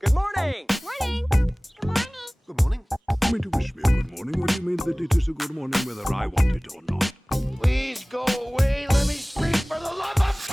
Good morning. Morning. Good morning. Good morning. You mean to wish me a good morning? What do you mean that it is a good morning whether I want it or not? Please go away. Let me sleep for the love of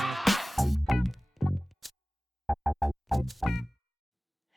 God.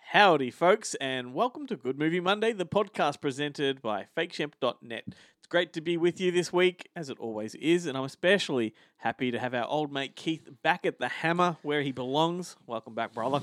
Howdy, folks, and welcome to Good Movie Monday, the podcast presented by FakeShemp.net. It's great to be with you this week, as it always is, and I'm especially happy to have our old mate Keith back at the hammer where he belongs. Welcome back, brother.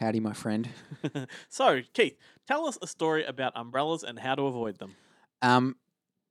Howdy, my friend. so, Keith, tell us a story about umbrellas and how to avoid them. Um,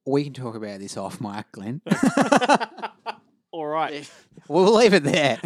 we can talk about this off mic, Glenn. All right. we'll leave it there.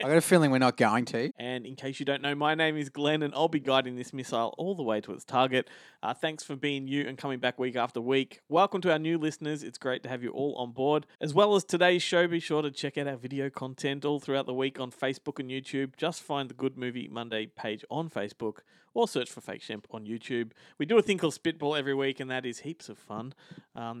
I got a feeling we're not going to. And in case you don't know, my name is Glenn, and I'll be guiding this missile all the way to its target. Uh, thanks for being you and coming back week after week. Welcome to our new listeners. It's great to have you all on board. As well as today's show, be sure to check out our video content all throughout the week on Facebook and YouTube. Just find the Good Movie Monday page on Facebook or search for Fake Shemp on YouTube. We do a thing called Spitball every week, and that is heaps of fun. Um,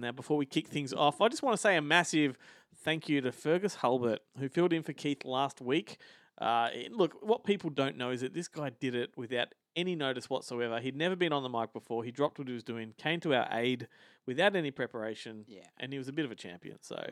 now, before we kick things off, I just want to say a massive thank you to Fergus Hulbert, who filled in for Keith last week. Uh, look, what people don't know is that this guy did it without any notice whatsoever. He'd never been on the mic before. He dropped what he was doing, came to our aid without any preparation, Yeah. and he was a bit of a champion. So,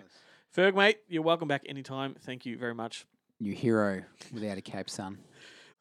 Ferg, mate, you're welcome back anytime. Thank you very much. You hero without a cape, son.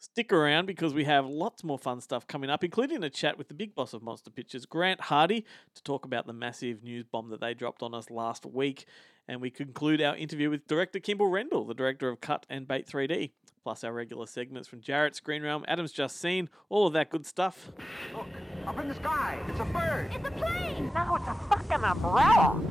Stick around because we have lots more fun stuff coming up, including a chat with the big boss of Monster Pictures, Grant Hardy, to talk about the massive news bomb that they dropped on us last week. And we conclude our interview with director Kimble Rendall, the director of Cut and Bait 3D, plus our regular segments from Jarrett, Screen Realm, Adam's Just Seen, all of that good stuff. Look, up in the sky. It's a bird. It's a plane. No, it's a fucking umbrella.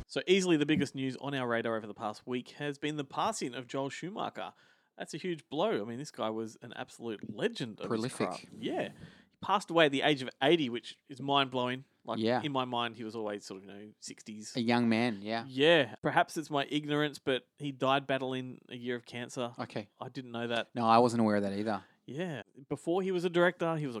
So, easily the biggest news on our radar over the past week has been the passing of Joel Schumacher. That's a huge blow. I mean, this guy was an absolute legend. Of his Prolific. craft. Yeah. He passed away at the age of 80, which is mind blowing. Like, Yeah. in my mind, he was always sort of, you know, 60s. A young man, yeah. Yeah. Perhaps it's my ignorance, but he died battling a year of cancer. Okay. I didn't know that. No, I wasn't aware of that either. Yeah. Before he was a director, he was a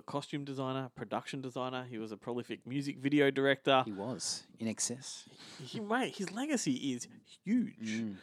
costume designer, production designer. He was a prolific music video director. He was INXS. He, mate, his legacy is huge. Mm.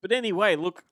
But anyway, look,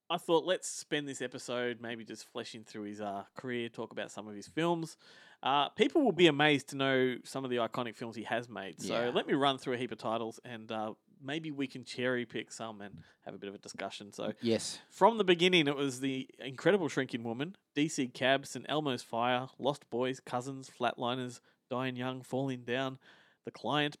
I thought let's spend this episode maybe just fleshing through his uh, career, talk about some of his films. Uh, people will be amazed to know some of the iconic films he has made. So Yeah. let me run through a heap of titles and uh, maybe we can cherry pick some and have a bit of a discussion. So Yes. from the beginning, it was the Incredible Shrinking Woman, DC Cabs, and Elmo's Fire, Lost Boys, Cousins, Flatliners, Dying Young, Falling Down, The Client,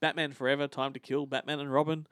Batman Forever, Time to Kill, Batman and Robin,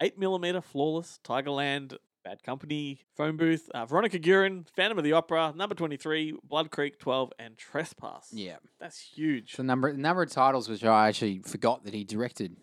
8mm, Flawless, Tigerland, Bad Company, Phone Booth, uh, Veronica Guerin, Phantom of the Opera, Number 23, Blood Creek 12, and Trespass. Yeah. That's huge. The number number of titles which I actually forgot that he directed.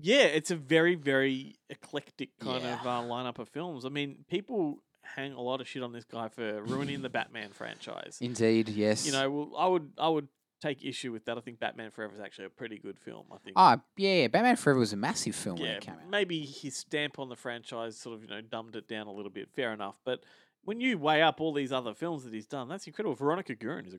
Yeah, it's a very, very eclectic kind Yeah. of uh, lineup of films. I mean, people hang a lot of shit on this guy for ruining the Batman franchise. Indeed, yes. You know, well, I would, I would take issue with that. I think Batman Forever is actually a pretty good film. I think. Ah, yeah, yeah, Batman Forever was a massive film when yeah, it came out. maybe his stamp on the franchise sort of you know dumbed it down a little bit. Fair enough, but when you weigh up all these other films that he's done, that's incredible. Veronica Guerin is a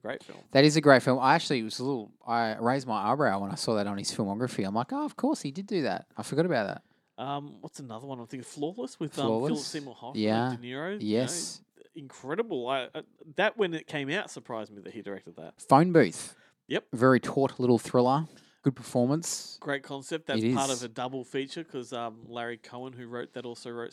great film. That is a great film. I actually was a little. I raised my eyebrow when I saw that on his filmography. I'm like, oh, of course he did do that. I forgot about that. Um, what's another one? I think Flawless with um, Philip Seymour Hoffman, Yeah. De Niro. you know, Yes. incredible. I, uh, that when it came out surprised me that he directed that. Phone Booth. Yep. Very taut little thriller. Good performance. Great concept. That's It part is. of a double feature because um, Larry Cohen, who wrote that, also wrote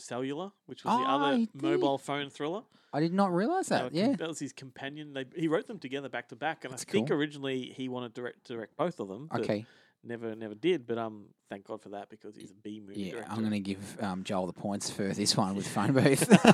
Cellular, which was the Ah, other he did. mobile phone thriller. I did not realize They that. com- Yeah. that was his companion. They, he wrote them together back to back, and That's I think cool. originally he wanted to direct, direct both of them. But Okay. Never, never did. But um, thank God for that because he's a B movie Yeah, director. I'm going to give um, Joel the points for this one with Phone Booth.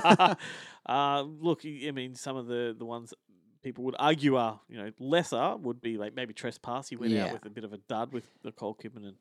uh, look, y- I mean, some of the the ones people would argue are you know lesser would be like maybe Trespass. He went out Yeah. with a bit of a dud with Nicole Kidman and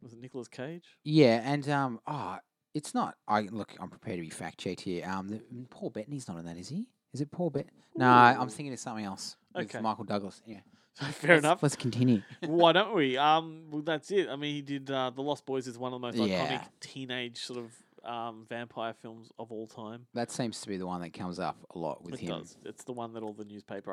was it Nicolas Cage? yeah, and um, oh, it's not. I look. I'm prepared to be fact checked here. Um, the, Paul Bettany's not in that, is he? Is it Paul Bet? No, I'm thinking of something else. With Okay. Michael Douglas. Yeah. Fair enough. Let's continue. Why don't we? Um, well, that's it. I mean, he did uh, The Lost Boys is one of the most Yeah. iconic teenage sort of um, vampire films of all time. That seems to be the one that comes up a lot with it him. does. It's the one that all the newspaper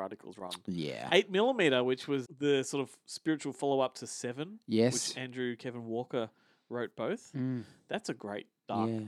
articles run. Yeah. Eight millimeter, which was the sort of spiritual follow up to Seven, Yes. which Andrew Kevin Walker wrote both. Mm, That's a great dark, yeah.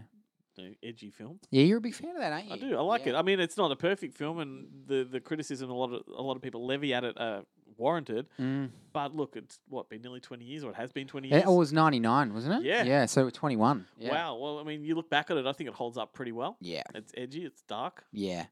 you know, edgy film. Yeah, you're a big fan of that, aren't you? I do. I like it. I mean, it's not a perfect film, and the the criticism a lot of a lot of people levy at it are warranted. Mm. But look, it's what been nearly twenty years, or it has been twenty years. It was 99, wasn't it? Yeah. Yeah, so 21. Yeah. Wow. Well, I mean, you look back at it, I think it holds up pretty well. Yeah. It's edgy, it's dark, Yeah.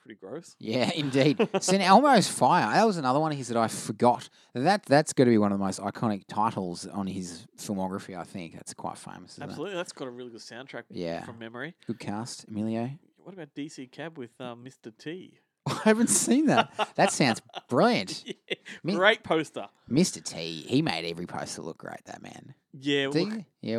pretty gross. Yeah, indeed. St. Elmo's Fire. That was another one of his that I forgot. That that's got to be one of the most iconic titles on his filmography. I think that's quite famous. Absolutely, that's got a really good soundtrack. Yeah. From memory. Good cast, Emilio. What about DC Cab with um, Mr. T? I haven't seen that. That sounds brilliant. Yeah, Mi- Great poster. Mr. T. He made every poster look great. That man. Yeah. Did Look, he? Yeah.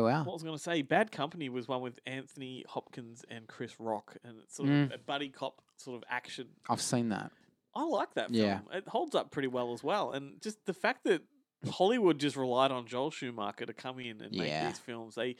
Wow. what I was going to say, Bad Company was one with Anthony Hopkins and Chris Rock, and it's sort Mm. of a buddy cop sort of action. I've seen that. I like that film. Yeah. It holds up pretty well as well. And just the fact that Hollywood just relied on Joel Schumacher to come in and make these films, they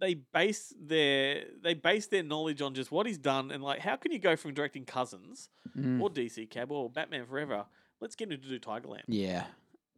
they base their they base their knowledge on just what he's done and like how can you go from directing Cousins Mm. or DC Cab or Batman Forever? Let's get him to do Tigerland. Yeah.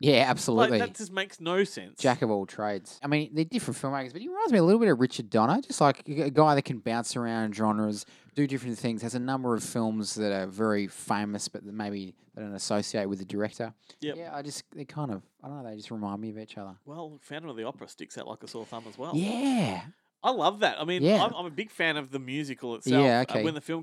Yeah. Absolutely. Like that just makes no sense. Jack of all trades. I mean, they're different filmmakers, but he reminds me a little bit of Richard Donner, just like a guy that can bounce around genres, do different things. Has a number of films that are very famous, but that maybe they don't associate with the director. Yep. Yeah, I just they kind of I don't know. They just remind me of each other. Well, Phantom of the Opera sticks out like a sore thumb as well. Yeah. I love that. I mean, Yeah. I'm, I'm a big fan of the musical itself. Yeah, Uh, okay. when the film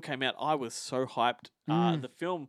came out, I was so hyped. Uh, Mm. the film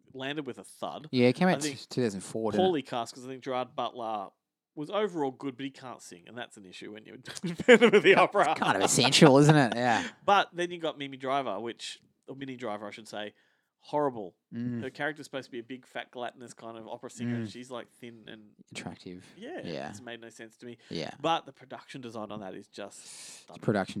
landed with a thud. Yeah, it came out think 2004. didn't it? Poorly cast because I think Gerard Butler was overall good, but he can't sing, and that's an issue when you're of the Opera. It's kind of essential, isn't it? Yeah. But then you got Mimi Driver, which or Minnie Driver, I should say, horrible. Mm, Her character's supposed to be a big, fat, gelatinous kind of opera singer, and Mm. she's like thin and attractive. yeah, Yeah. it's made no sense to me. Yeah. But the production design on that is just production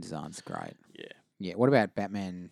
design's great. yeah. Yeah. What about Batman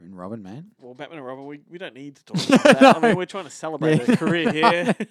and Robin, man? Well, Batman and Robin, we, we don't need to talk about that. I mean, we're trying to celebrate their career here.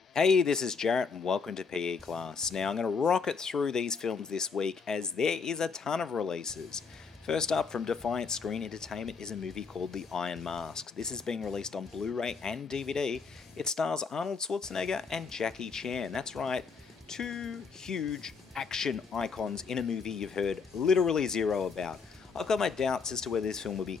Hey, this is Jarrett, and welcome to PE Class. Now, I'm going to rocket through these films this week as there is a ton of releases. First up, from Defiant Screen Entertainment, is a movie called The Iron Mask. This is being released on Blu ray and DVD. It stars Arnold Schwarzenegger and Jackie Chan. That's right, two huge action icons in a movie you've heard literally zero about. I've got my doubts as to whether this film will be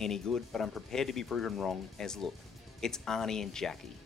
any good, but I'm prepared to be proven wrong as look, it's Arnie and Jackie.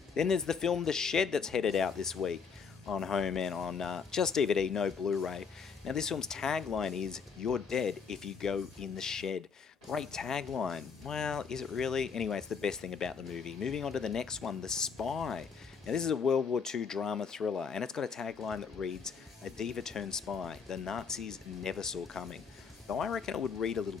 Then there's the film The Shed that's headed out this week on home and on uh, just DVD, no Blu ray. Now, this film's tagline is You're dead if you go in the shed. Great tagline. Well, is it really? Anyway, it's the best thing about the movie. Moving on to the next one, The Spy. Now, this is a World War II drama thriller, and it's got a tagline that reads A diva turned spy the Nazis never saw coming. Though I reckon it would read a little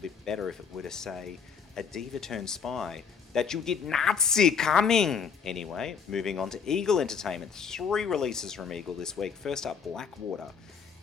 bit better if it were to say A diva turned spy that you did not see coming. Anyway, moving on to Eagle Entertainment. Three releases from Eagle this week. First up, Blackwater.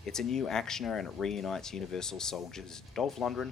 It's a new actioner and it reunites Universal soldiers Dolph Lundgren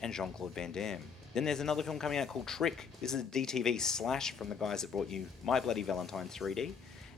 and Jean Claude Van Damme. Then there's another film coming out called Trick. This is a DTV slash from the guys that brought you My Bloody Valentine 3D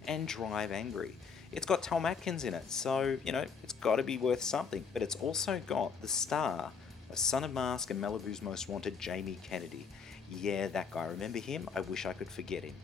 and Drive Angry. It's got Tom Atkins in it, so, you know, it's got to be worth something. But it's also got the star of Son of Mask and Malibu's Most Wanted, Jamie Kennedy. Yeah, that guy. Remember him? I wish I could forget him.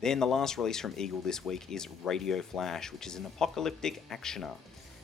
Then the last release from Eagle this week is Radio Flash, which is an apocalyptic actioner.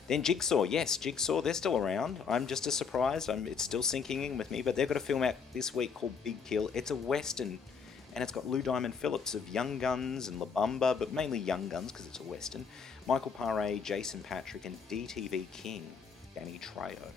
Then Jigsaw, yes, Jigsaw, they're still around. I'm just as surprised. I'm, it's still sinking in with me, but they've got a film out this week called Big Kill. It's a western, and it's got Lou Diamond Phillips of Young Guns and La Bamba, but mainly Young Guns because it's a western. Michael Paré, Jason Patric, and DTV King, Danny Trejo.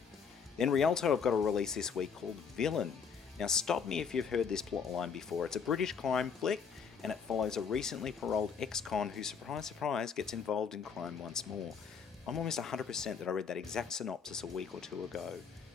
Then Rialto have got a release this week called Villain. Now, stop me if you've heard this plotline before. It's a British crime flick, and it follows a recently paroled ex-con who, surprise, surprise, gets involved in crime once more. I'm almost 100% that I read that exact synopsis a week or two ago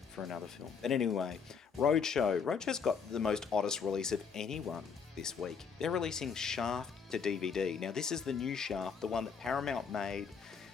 for another film. But anyway, Roadshow. Roadshow's got the most oddest release of anyone this week. They're releasing Shaft to DVD. Now, this is the new Shaft, the one that Paramount made.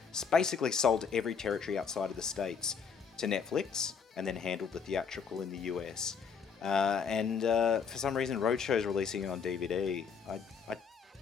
It's basically sold to every territory outside of the States to Netflix and then handled the theatrical in the US. Uh, and uh, for some reason, Roadshow's releasing it on DVD. I, I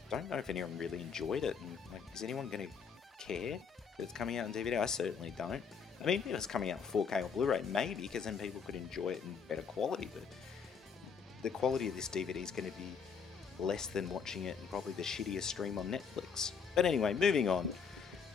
don't know if anyone really enjoyed it. And like, is anyone going to care that it's coming out on DVD? I certainly don't. I mean, if it's coming out 4K or Blu-ray, maybe, because then people could enjoy it in better quality. But the quality of this DVD is going to be less than watching it and probably the shittiest stream on Netflix. But anyway, moving on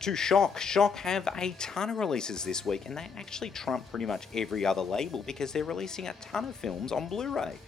to Shock. Shock have a ton of releases this week, and they actually trump pretty much every other label because they're releasing a ton of films on Blu ray.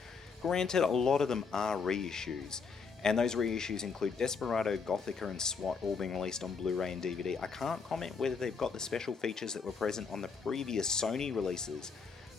Granted, a lot of them are reissues, and those reissues include Desperado, Gothika, and SWAT all being released on Blu ray and DVD. I can't comment whether they've got the special features that were present on the previous Sony releases,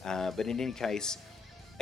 uh, but in any case,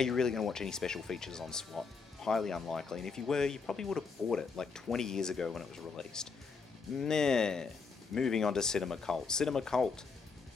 are you really going to watch any special features on SWAT? Highly unlikely, and if you were, you probably would have bought it like 20 years ago when it was released. Nah. Moving on to Cinema Cult. Cinema Cult,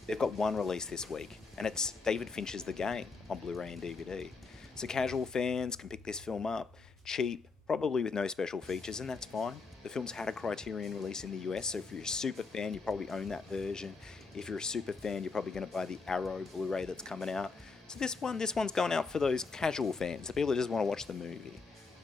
they've got one release this week, and it's David Fincher's The Game on Blu ray and DVD. So casual fans can pick this film up, cheap, probably with no special features, and that's fine. The film's had a Criterion release in the US, so if you're a super fan, you probably own that version. If you're a super fan, you're probably going to buy the Arrow Blu-ray that's coming out. So this one, this one's going out for those casual fans, the people that just want to watch the movie,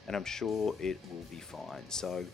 and I'm sure it will be fine. So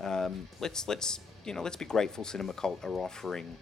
um, let's let's you know let's be grateful Cinema Cult are offering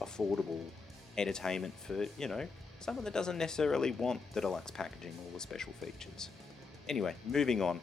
affordable entertainment for you know someone that doesn't necessarily want the deluxe packaging or the special features. Anyway, moving on.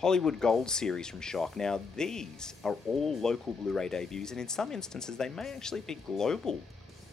Hollywood Gold series from Shock. Now, these are all local Blu ray debuts, and in some instances, they may actually be global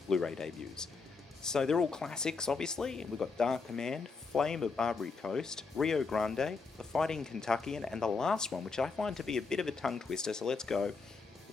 Blu ray debuts. So they're all classics, obviously. We've got Dark Command, Flame of Barbary Coast, Rio Grande, The Fighting Kentuckian, and the last one, which I find to be a bit of a tongue twister, so let's go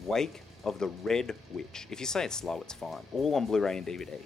Wake of the Red Witch. If you say it's slow, it's fine. All on Blu ray and DVD.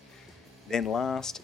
Then last,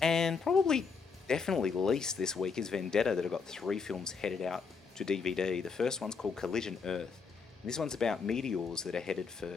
and probably definitely least this week, is Vendetta, that have got three films headed out to DVD. The first one's called Collision Earth. And this one's about meteors that are headed for,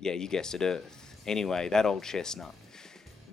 yeah, you guessed it, Earth. Anyway, that old chestnut.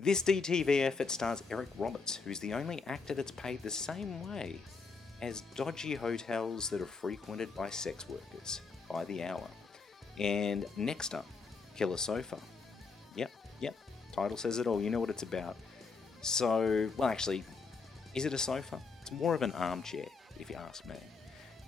This DTV effort stars Eric Roberts, who's the only actor that's paid the same way as dodgy hotels that are frequented by sex workers by the hour. And next up, Killer Sofa. Yep, yep, title says it all. You know what it's about. So, well, actually, is it a sofa? It's more of an armchair, if you ask me.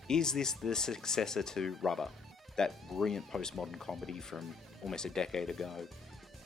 Is this the successor to Rubber, that brilliant postmodern comedy from almost a decade ago?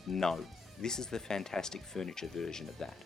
No, this is the fantastic furniture version of that.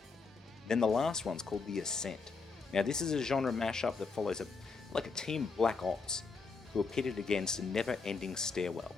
Then the last one's called The Ascent. Now, this is a genre mashup that follows a like a team Black Ops who are pitted against a never ending stairwell.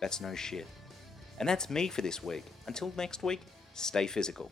That's no shit. And that's me for this week. Until next week, stay physical.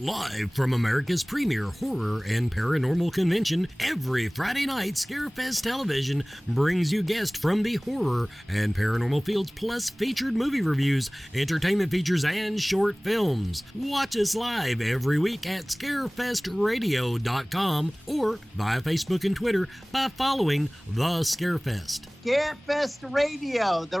Live from America's premier horror and paranormal convention, every Friday night, Scarefest Television brings you guests from the horror and paranormal fields, plus featured movie reviews, entertainment features, and short films. Watch us live every week at scarefestradio.com or via Facebook and Twitter by following The Scarefest. Scarefest Radio, the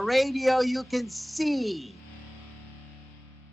radio you can see.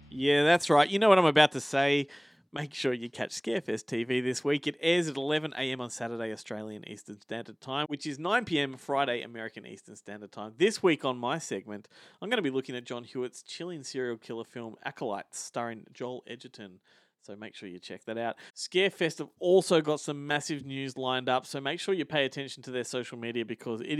Yeah, that's right. You know what I'm about to say. Make sure you catch Scarefest TV this week. It airs at 11 a.m. on Saturday, Australian Eastern Standard Time, which is 9 p.m. Friday, American Eastern Standard Time. This week on my segment, I'm going to be looking at Jon Hewitt's chilling serial killer film Acolytes, starring Joel Edgerton. So make sure you check that out. Scarefest have also got some massive news lined up, so make sure you pay attention to their social media because it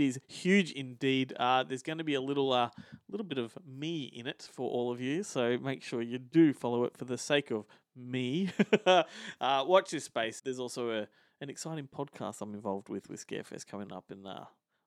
is huge indeed. Uh, there's going to be a little, uh, little bit of me in it for all of you, so make sure you do follow it for the sake of me. uh, watch this space. There's also a an exciting podcast I'm involved with with Scarefest coming up, and uh,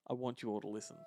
I want you all to listen.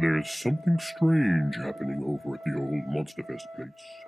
There's something strange happening over at the old Monsterfest place.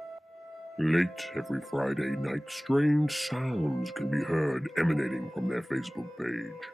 Late every Friday night, strange sounds can be heard emanating from their Facebook page.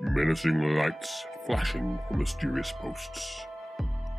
Menacing lights flashing from mysterious posts.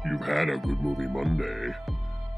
You've had a good movie Monday.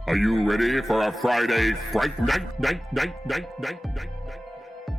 Are you ready for a Friday fright night, night, night, night, night, night, night? Night?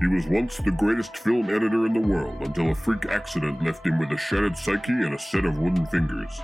He was once the greatest film editor in the world until a freak accident left him with a shattered psyche and a set of wooden fingers.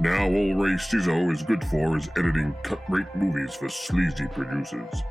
Now all Ray Cizo is good for is editing cut-rate movies for sleazy producers.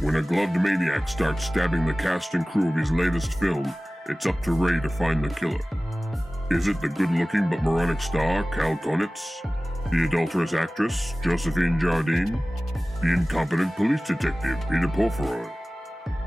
When a gloved maniac starts stabbing the cast and crew of his latest film, it's up to Ray to find the killer. Is it the good looking but moronic star, Cal Konitz? The adulterous actress, Josephine Jardine? The incompetent police detective, Peter Porfiry?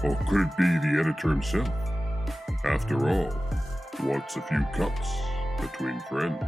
Or could it be the editor himself? After all, what's a few cups between friends?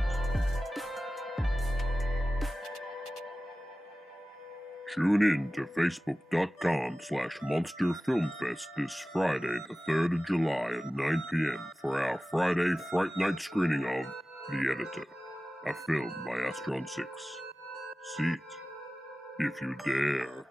Tune in to facebook.com slash Monster Film Fest this Friday, the 3rd of July at 9 p.m. for our Friday Fright Night screening of The Editor, a film by Astron 6. See it, if you dare.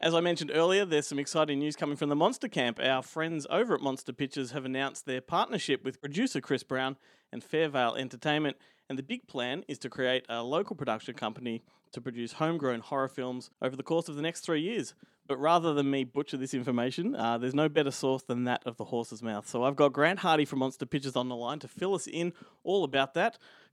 As I mentioned earlier, there's some exciting news coming from the Monster Camp. Our friends over at Monster Pictures have announced their partnership with producer Chris Brown and Fairvale Entertainment, and the big plan is to create a local production company to produce homegrown horror films over the course of the next three years. But rather than me butcher this information, uh, there's no better source than that of the horse's mouth. So I've got Grant Hardy from Monster Pictures on the line to fill us in all about that.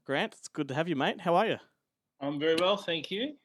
Grant, it's good to have you, mate. How are you? I'm very well, thank you.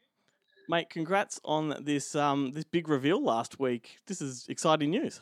Mate, congrats on this um, this big reveal last week. This is exciting news.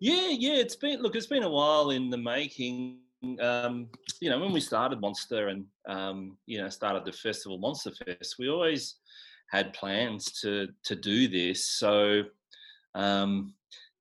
Yeah, yeah, it's been look, it's been a while in the making. Um, you know, when we started Monster and um, you know started the festival Monster Fest, we always had plans to to do this. So, um,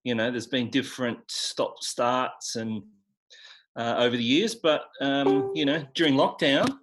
you know, there's been different stop starts and uh, over the years, but um, you know, during lockdown,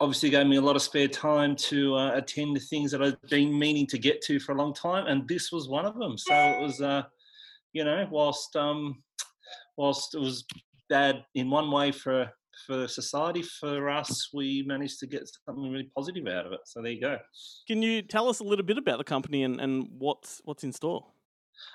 obviously gave me a lot of spare time to uh, attend to things that I've been meaning to get to for a long time, and this was one of them. So it was, uh, you know, whilst um, whilst it was bad in one way for for society, for us, we managed to get something really positive out of it. So there you go. Can you tell us a little bit about the company and, and what's what's in store?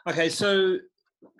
Okay, so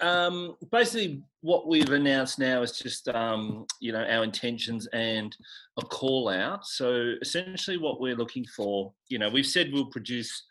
um, basically, what we've announced now is just um, you know our intentions and a call out. So essentially, what we're looking for, you know, we've said we'll produce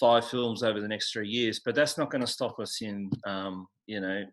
five films over the next three years, but that's not going to stop us in um, you know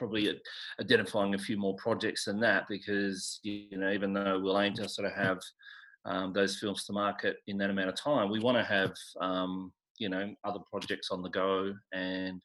probably identifying a few more projects than that because you know even though we'll aim to sort of have um, those films to market in that amount of time, we want to have um, you know other projects on the go. And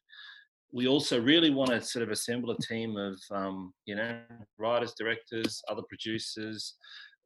we also really want to sort of assemble a team of um, you know writers directors other producers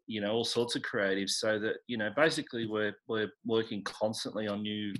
you know all sorts of creatives so that you know basically we're we're working constantly on new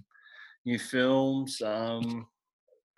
new films um,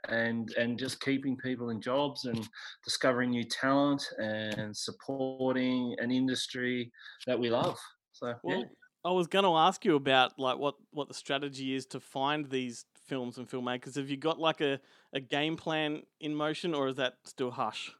and and just keeping people in jobs and discovering new talent and supporting an industry that we love so Well, yeah I was going to ask you about like what what the strategy is to find these films and filmmakers. Have you got like a, a game plan in motion, or is that still hush?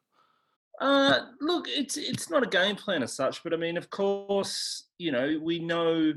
Uh, look, it's it's not a game plan as such, but I mean, of course, you know, we know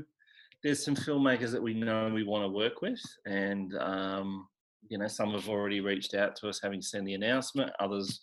there's some filmmakers that we know we want to work with, and um, you know, some have already reached out to us, having seen the announcement. Others,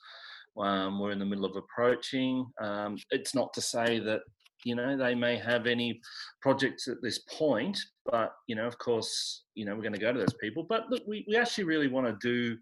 um, we're in the middle of approaching. Um, it's not to say that you know they may have any projects at this point, but you know, of course, you know, we're going to go to those people. But look, we we actually really want to do.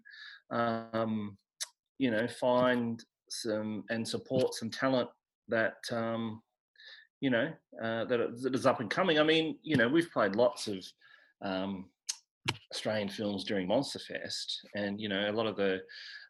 Um, you know, find some and support some talent that um, you know uh, that, that is up and coming. I mean, you know, we've played lots of um, Australian films during Monster Fest, and you know, a lot of the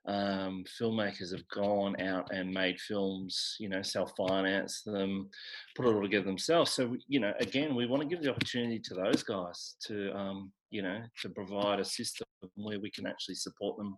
um, filmmakers have gone out and made films. You know, self-finance them, put it all together themselves. So you know, again, we want to give the opportunity to those guys to um, you know to provide a system where we can actually support them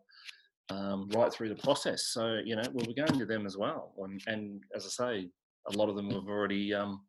um, right through the process. So you know, we'll be going to them as well. And, and as I say, a lot of them have already um,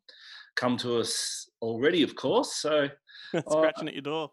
come to us already, of course. So uh, Scratching at your door.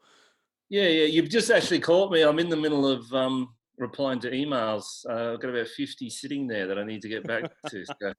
Yeah, yeah, you've just actually caught me. I'm in the middle of um, replying to emails. Uh, I've got about 50 sitting there that I need to get back to. So.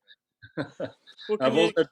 Well, I've you- also,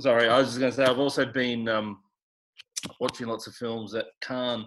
sorry, I was just going to say, I've also been um, watching lots of films at Cannes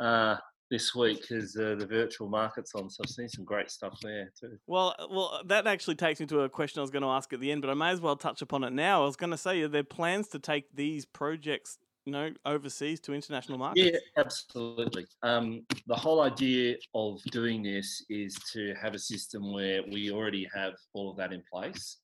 uh, this week because uh, the virtual market's on. So I've seen some great stuff there too. Well, uh, well, that actually takes me to a question I was going to ask at the end, but I may as well touch upon it now. I was going to say, are there plans to take these projects, you know, overseas to international markets? Yeah, absolutely. Um, the whole idea of doing this is to have a system where we already have all of that in place.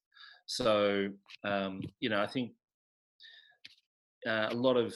So, um, you know, I think uh, a lot of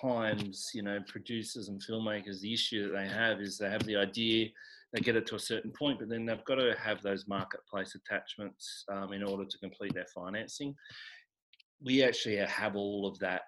times, you know, producers and filmmakers, the issue that they have is they have the idea they get it to a certain point, but then they've got to have those marketplace attachments um, in order to complete their financing. We actually have all of that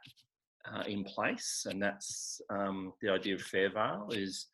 uh, in place, and that's um, the idea of Fairvale is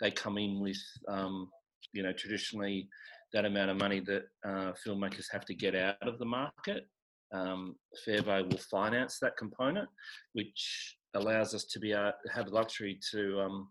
they come in with um, you know traditionally that amount of money that uh, filmmakers have to get out of the market. Um, Fairvale will finance that component, which allows us to be to have the luxury to um,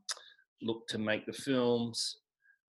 look to make the films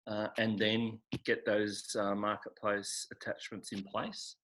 uh, and then get those uh, marketplace attachments in place.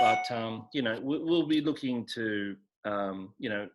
But um, you know, we, we'll be looking to um, you know,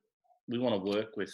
we want to work with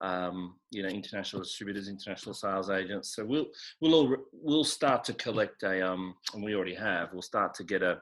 um, you know international distributors, international sales agents. So we'll we'll all, we'll start to collect a um, and we already have. We'll start to get a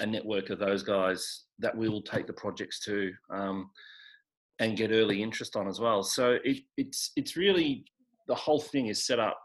a network of those guys that we will take the projects to um, and get early interest on as well. So it, it's it's really the whole thing is set up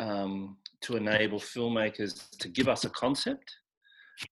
um, to enable filmmakers to give us a concept.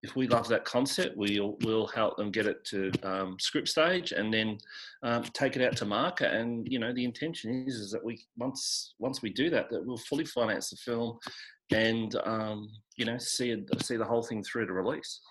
If we love that concept, we'll we'll help them get it to um, script stage and then um, take it out to market. And you know, the intention is is that we once once we do that, that we'll fully finance the film and um, you know see see the whole thing through to release.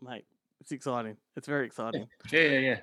Mate, it's exciting. It's very exciting. Yeah, yeah, yeah.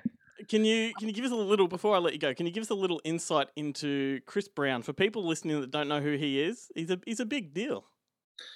Can you can you give us a little before I let you go? Can you give us a little insight into Chris Brown for people listening that don't know who he is? He's a he's a big deal.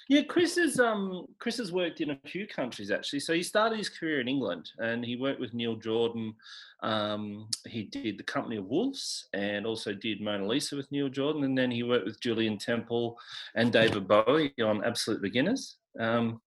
Yeah, Chris has um Chris has worked in a few countries actually. So he started his career in England and he worked with Neil Jordan. Um, he did the Company of Wolves and also did Mona Lisa with Neil Jordan, and then he worked with Julien Temple and David Bowie on Absolute Beginners. Um,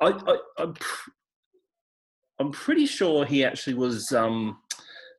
I, I, I'm pr- I'm pretty sure he actually was um,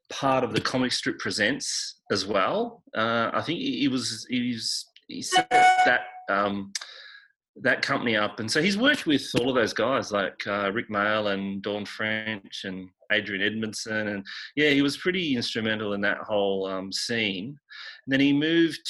part of the Comic Strip Presents as well. Uh, I think he, he was he was he set that um, that company up, and so he's worked with all of those guys like uh, Rik Mayall and Dawn French and Adrian Edmondson, and yeah, he was pretty instrumental in that whole um, scene. And then he moved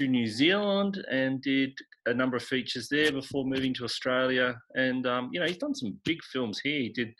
to New Zealand and did a number of features there before moving to Australia. And um, you know, he's done some big films here. He did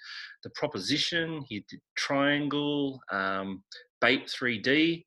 The Proposition, he did Triangle, um, Bait 3D.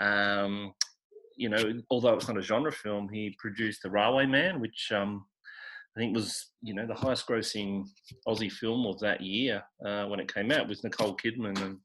Um, you know, although it's not a genre film, he produced The Railway Man, which um, I think was you know the highest grossing Aussie film of that year uh, when it came out with Nicole Kidman and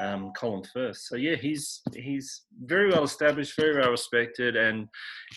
um, Colin Firth. So yeah, he's he's very well established, very well respected, and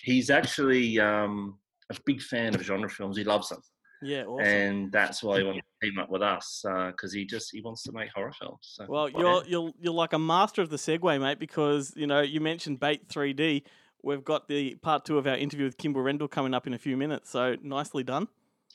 he's actually um, a big fan of genre films. He loves them, Yeah, awesome. and that's why he wanted to team up with us because he just he wants to make horror films. So, Well, yeah. you're you're you're like a master of the segue, mate, because you know you mentioned Bait 3D. We've got the part two of our interview with Kimble Rendall coming up in a few minutes, so nicely done.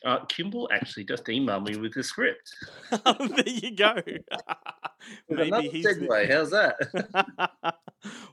Uh, Kimble actually just emailed me with the script. there you go. With another segue, how's that?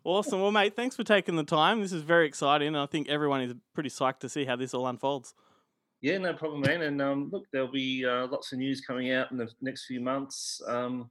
awesome. Well, mate, thanks for taking the time. This is very exciting, and I think everyone is pretty psyched to see how this all unfolds. Yeah, no problem, man. And um, look, there'll be uh, lots of news coming out in the next few months, um,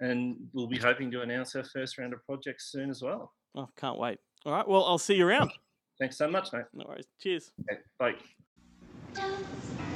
and we'll be hoping to announce our first round of projects soon as well. Oh, can't wait. All right. Well, I'll see you around. Thanks so much, mate. No worries. Cheers. Okay, bye.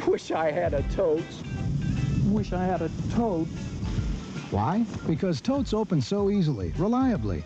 Wish I had a totes. Wish I had a totes. Why? Because totes open so easily, reliably.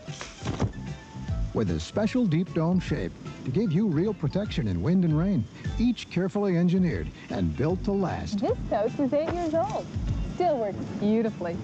With a special deep dome shape to give you real protection in wind and rain, each carefully engineered and built to last. This totes is eight years old. Still works beautifully.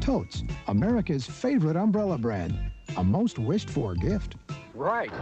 Totes, America's favorite umbrella brand. A most wished for gift. Right.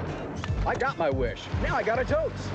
I got my wish. Now I got a totes.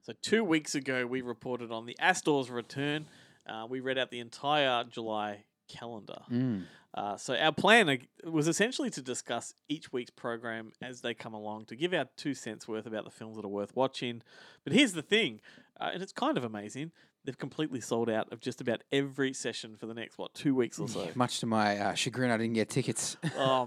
So two weeks ago, we reported on the Astor's return. Uh, we read out the entire July calendar. Mm. Uh, so our plan was essentially to discuss each week's program as they come along, to give our two cents worth about the films that are worth watching. But here's the thing, uh, and it's kind of amazing. They've completely sold out of just about every session for the next what two weeks or so. Much to my uh, chagrin, I didn't get tickets. oh,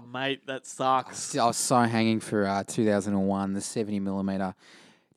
mate, that sucks. I was so hanging for uh, 2001, the 70 millimeter.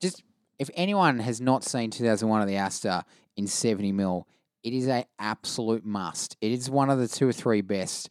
Just if anyone has not seen 2001 of the Astor in 70 mil, it is a absolute must. It is one of the two or three best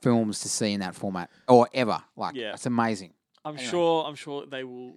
films to see in that format or ever. Like, Yeah. it's amazing. I'm Anyway. sure. I'm sure they will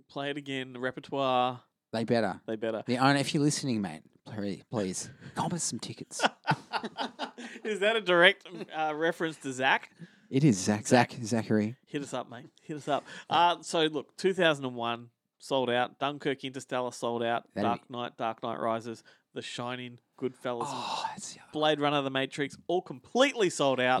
play it again. The repertoire. They better. They better. The owner, if you're listening, mate, please, please, comp us some tickets. Is that a direct uh, reference to Zach? It is Zach. Zach. Zachary. Hit us up, mate. Hit us up. Uh, so look, 2001 sold out. Dunkirk, Interstellar sold out. That'd Dark Knight, Dark Knight Rises, The Shining, Goodfellas, Oh, Blade Runner, The Matrix, all completely sold out.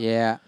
Yeah.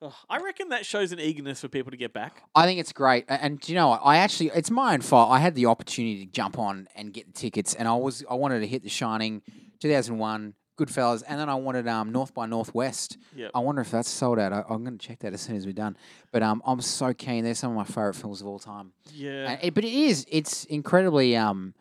Ugh, I reckon that shows an eagerness for people to get back. I think it's great, A- and do you know what? I actually, it's my own fault. I had the opportunity to jump on and get the tickets, and I was, I wanted to hit The Shining, 2001, Goodfellas, and then I wanted um, North by Northwest. Yep. I wonder if that's sold out. I, I'm going to check that as soon as we're done. But um, I'm so keen. They're some of my favorite films of all time. Yeah. It- but it is, it's incredibly, um,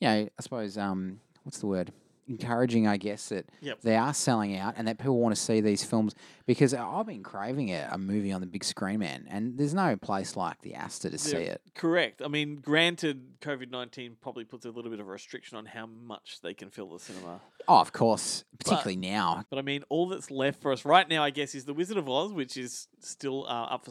you know, I suppose, um, what's the word? Encouraging, I guess, that Yep. they are selling out and that people want to see these films because I've been craving a, a movie on the big screen, man. And there's no place like the Astor to see it. Correct. I mean, granted, COVID 19 probably puts a little bit of a restriction on how much they can fill the cinema. Oh, of course, particularly now. But I mean, all that's left for us right now, I guess, is The Wizard of Oz, which is still uh, up for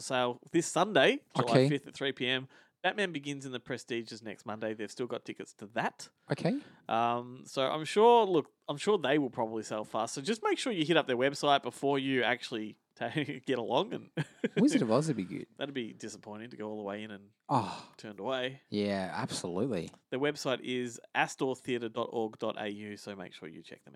sale this Sunday, July Okay. 5th at 3 p.m. Batman Begins in the Prestige is next Monday. They've still got tickets to that. Okay. Um, so I'm sure, look, I'm sure they will probably sell fast. So just make sure you hit up their website before you actually ta get along. And Wizard of Oz would be good. That'd be disappointing to go all the way in and Oh. turned away. Yeah, absolutely. Their website is astortheatre.org.au, so make sure you check them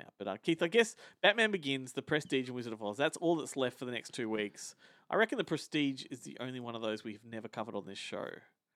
out. But uh, Keith, I guess Batman Begins, The Prestige, and Wizard of Oz, that's all that's left for the next two weeks. I reckon The Prestige is the only one of those we've never covered on this show.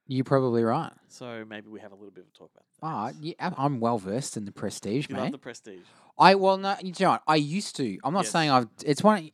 You're probably right. So maybe we have a little bit of a talk about Ah, yeah, I'm- well versed in the Prestige. You love The Prestige. I well, no, you know what? I used to. I'm not Yes. saying I've. It's one.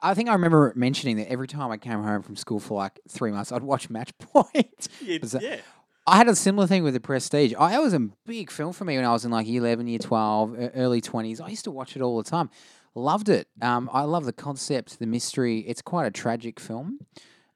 I think I remember mentioning that every time I came home from school for like three months, I'd watch Match Point. Yeah, that-. I had a similar thing with the Prestige. I, that was a big film for me when I was in like year 11, year 12, e- early 20s. I used to watch it all the time. Loved it. Um, I love the concept, the mystery. It's quite a tragic film.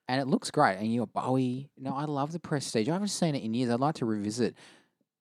And it looks great. And you're Bowie. No, I love the Prestige. I haven't seen it in years. I'd like to revisit.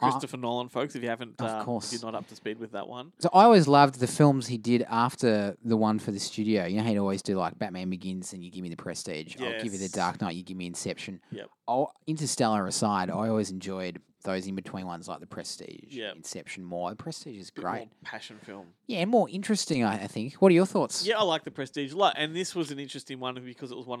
Uh, Christopher Nolan, folks, if you haven't, Of uh, course. you're not up to speed with that one. So I always loved the films he did after the one for the studio. You know, he'd always do like Batman Begins, and you give me the Prestige. I'll give you the Dark Knight. You give me Inception. Yep. Oh, Interstellar aside, I always enjoyed those in between ones like the Prestige. Inception more. The Prestige is Bit more great. passion film. Yeah, and more interesting. I, I think. What are your thoughts? Yeah, I like the Prestige a lot, and this was an interesting one because it was one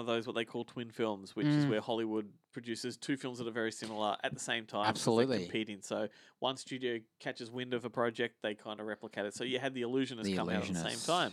of those what they call twin films, which is Mm. where Hollywood produces two films that are very similar at the same time. 'cause they're Absolutely. competing. So one studio catches wind of a project, they kind of replicate it. So you had the Illusionists The come out at the same time,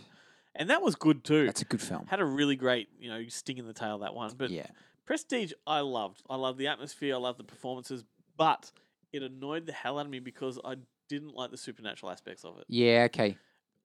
and that was good too. That's a good film. Had a really great, you know, sting in the tail that one. But Yeah. Prestige, I loved. I loved the atmosphere. I loved the performances, but it annoyed the hell out of me because I didn't like the supernatural aspects of it. Yeah. Okay.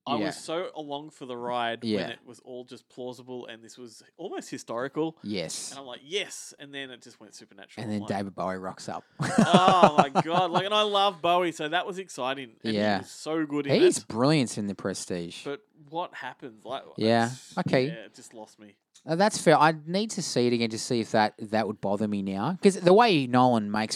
I yeah. was so along for the ride Yeah. when it was all just plausible and this was almost historical. Yes. And I'm like, yes. And then it just went supernatural. And I'm then like, David Bowie rocks up. oh my god! Like, and I love Bowie, so that was exciting. And Yeah. he was so good in He's it. brilliant in the Prestige. But what happens? Like, Yeah, it's- okay. yeah, it just lost me. Uh, that's fair. I need to see it again to see if that that would bother me now. Because the way Nolan makes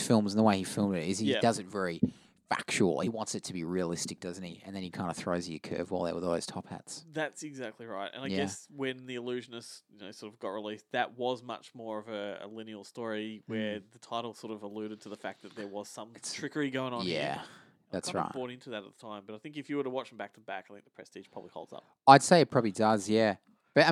films and the way he filmed it is he Yeah. does it very factual. He wants it to be realistic, doesn't he? And then he kind of throws you a curveball there with all those top hats. That's exactly right. And I Yeah. guess when the Illusionist, you know, sort of got released, that was much more of a, a lineal story where hmm. the title sort of alluded to the fact that there was some trickery going on. here. Yeah, I that's right. Bought into that at the time, but I think if you were to watch them back to back, I think the Prestige probably holds up. I'd say it probably does, yeah. But I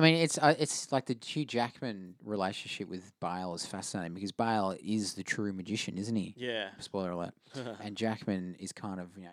mean, it's uh, it's like the Hugh Jackman relationship with Bale is fascinating because Bale is the true magician, isn't he? Yeah. Spoiler alert. and Jackman is kind of you know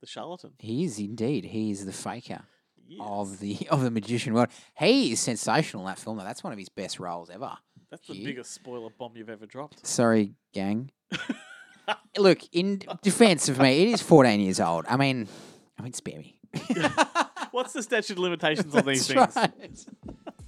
The charlatan. He is indeed. He is the faker of the of the magician world. He is sensational in that film. Though. That's one of his best roles ever. That's the biggest spoiler bomb you've ever dropped. Sorry, gang. Look, in defense of me, it is 14 years old. I mean, I mean, spare me. What's the statute of limitations on these things? right.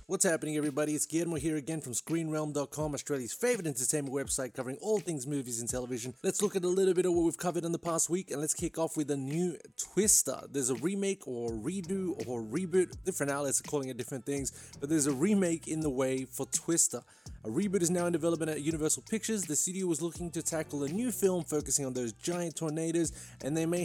What's happening, everybody? It's Guillermo here again from ScreenRealm.com, Australia's favorite entertainment website covering all things movies and television. Let's look at a little bit of what we've covered in the past week, and let's kick off with a new Twister. There's a remake or redo or reboot. Different outlets are calling it different things, but there's a remake in the way for Twister. A reboot is now in development at Universal Pictures. The studio was looking to tackle a new film focusing on those giant tornadoes, and they may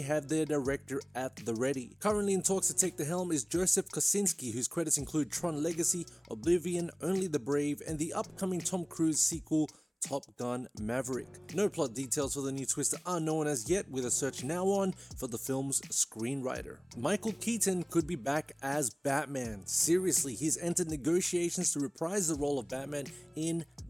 have their director at the ready. Currently in talks to take the helm is Joseph Kosinski, whose credits include Tron Legacy, Oblivion, Only the Brave, and the upcoming Tom Cruise sequel, Top Gun Maverick. No plot details for the new Twister are known as yet, with a search now on for the film's screenwriter. Michael Keaton could be back as Batman. Seriously, he's entered negotiations to reprise the role of Batman in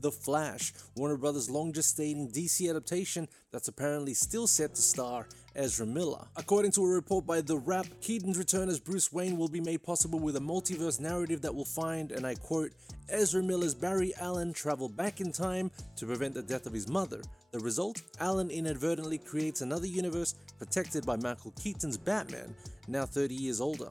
The Flash, Warner Brothers' long gestating DC adaptation that's apparently still set to star Ezra Miller. According to a report by The Wrap, Keaton's return as Bruce Wayne will be made possible with a multiverse narrative that will find, and I quote, Ezra Miller's Barry Allen travel back in time to prevent the death of his mother. The result? Allen inadvertently creates another universe protected by Michael Keaton's Batman, now 30 years older.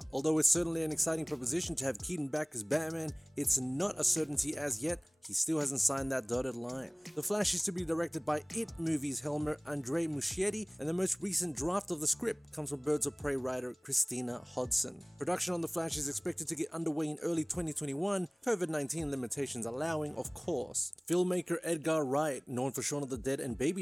Although it's certainly an exciting proposition to have Keaton back as Batman, it's not a certainty as yet. He still hasn't signed that dotted line. The Flash is to be directed by It Movies helmer Andre Muschietti, and the most recent draft of the script comes from Birds of Prey writer Christina Hodson. Production on The Flash is expected to get underway in early 2021, COVID 19 limitations allowing, of course. Filmmaker Edgar Wright, known for Shaun of the Dead and Baby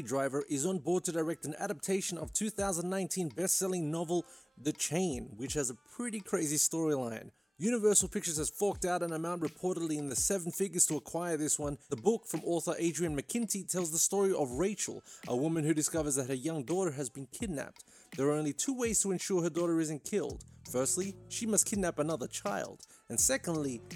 Driver, is on board to direct an adaptation of 2019 best selling novel The Chain, which has a pretty crazy storyline. Universal Pictures has forked out an amount reportedly in the seven figures to acquire this one. The book from author Adrian McKinty tells the story of Rachel, a woman who discovers that her young daughter has been kidnapped. There are only two ways to ensure her daughter isn't killed. Firstly, she must kidnap another child, and secondly,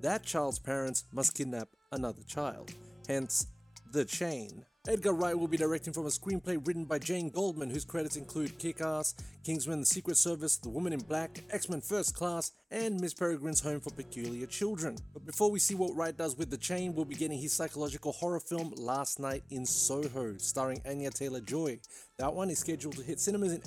that child's parents must kidnap another child. Hence, the chain. Edgar Wright will be directing from a screenplay written by Jane Goldman, whose credits include Kick Ass, Kingsman The Secret Service, The Woman in Black, X Men First Class, and Miss Peregrine's Home for Peculiar Children. But before we see what Wright does with The Chain, we'll be getting his psychological horror film Last Night in Soho, starring Anya Taylor Joy. That one is scheduled to hit cinemas in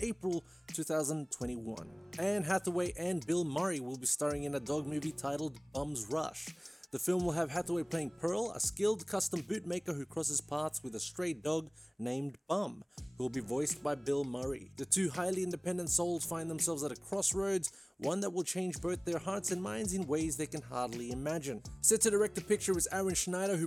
April 2021. Anne Hathaway and Bill Murray will be starring in a dog movie titled Bum's Rush. The film will have Hathaway playing Pearl, a skilled custom bootmaker who crosses paths with a stray dog named Bum, who will be voiced by Bill Murray. The two highly independent souls find themselves at a crossroads, one that will change both their hearts and minds in ways they can hardly imagine. Set to direct the picture is Aaron Schneider, who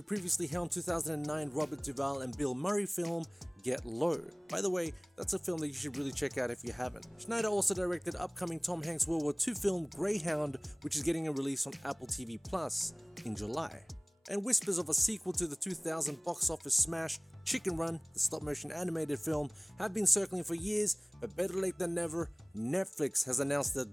previously helmed 2009 Robert Duvall and Bill Murray film Get Low. By the way, that's a film that you should really check out if you haven't. Schneider also directed upcoming Tom Hanks World War II film Greyhound, which is getting a release on Apple TV Plus in July. And whispers of a sequel to the 2000 box office smash Chicken Run, the stop motion animated film, have been circling for years, but better late than never, Netflix has announced that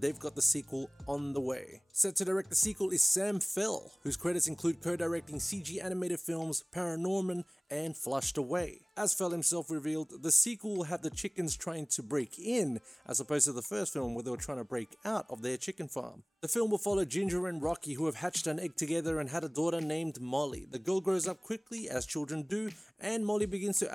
they've got the sequel on the way. Set to direct the sequel is Sam Fell, whose credits include co directing CG animated films Paranorman and Flushed Away. As Fell himself revealed, the sequel have the chickens trying to break in, as opposed to the first film where they were trying to break out of their chicken farm. The film will follow Ginger and Rocky, who have hatched an egg together and had a daughter named Molly. The girl grows up quickly, as children do, and Molly begins to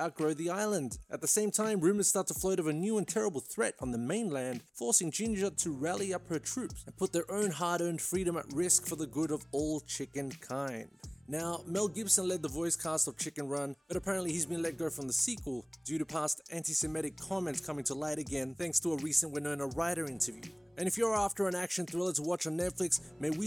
outgrow the island. At the same time, rumors start to float of a new and terrible threat on the mainland, forcing Ginger to rally up her troops and put their own hard earned freedom at risk for the good of all chicken kind. Now, Mel Gibson led the voice cast of Chicken Run, but apparently he's been let go from the sequel due to past anti Semitic comments coming to light again thanks to a recent Winona Ryder interview. And if you're after an action thriller to watch on Netflix, may we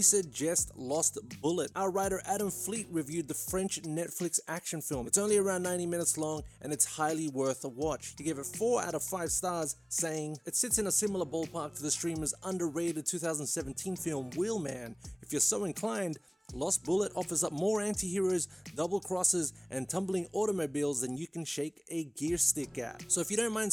suggest Lost Bullet. Our writer Adam Fleet reviewed the French Netflix action film. It's only around 90 minutes long and it's highly worth a watch. He gave it 4 out of 5 stars, saying, It sits in a similar ballpark to the streamer's underrated 2017 film Wheelman. If you're so inclined, Lost Bullet offers up more anti heroes, double crosses, and tumbling automobiles than you can shake a gear stick at. So if you don't mind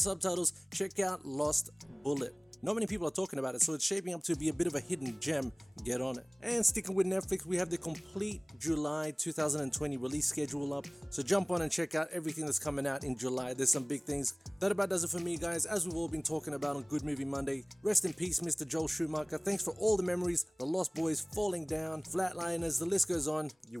subtitles, check out Lost Bullet. Not many people are talking about it, so it's shaping up to be a bit of a hidden gem. Get on it. And sticking with Netflix, we have the complete July 2020 release schedule up. So jump on and check out everything that's coming out in July. There's some big things. That about does it for me, guys. As we've all been talking about on Good Movie Monday, rest in peace, Mr. Joel Schumacher. Thanks for all the memories, the Lost Boys falling down, Flatliners, the list goes on. You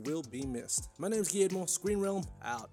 will be missed. My name's Guillermo, Screen Realm, out.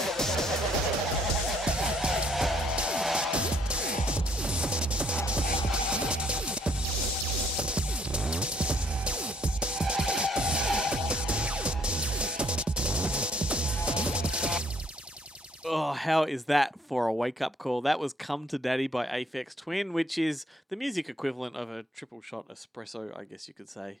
How is that for a wake up call? That was Come to Daddy by Aphex Twin, which is the music equivalent of a triple shot espresso, I guess you could say.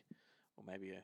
Or maybe a,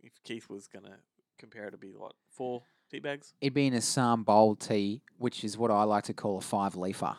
if Keith was going to compare it to be what, four tea bags? It'd be an Assam bowl tea, which is what I like to call a five leafer.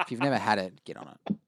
if you've never had it, get on it.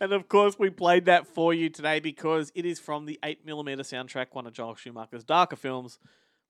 And of course, we played that for you today because it is from the 8mm soundtrack, one of Joel Schumacher's darker films.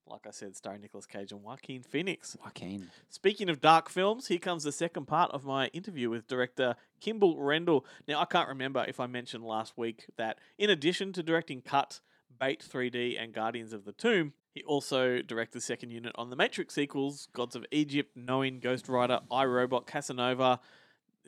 Like I said, starring Nicolas Cage and Joaquin Phoenix. Joaquin. Speaking of dark films, here comes the second part of my interview with director Kimble Rendall. Now, I can't remember if I mentioned last week that in addition to directing Cut, Bait 3D, and Guardians of the Tomb, he also directed the second unit on the Matrix sequels, Gods of Egypt, Knowing, Ghost Rider, iRobot, Casanova.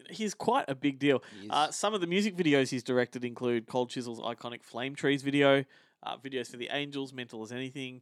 He's quite a big deal. Uh, some of the music videos he's directed include Cold Chisel's iconic Flame Trees video, uh, videos for The Angels, Mental as Anything,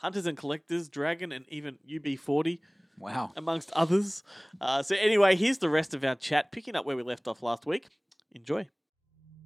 Hunters and Collectors, Dragon, and even UB40. Wow. Amongst others. Uh, so, anyway, here's the rest of our chat, picking up where we left off last week. Enjoy.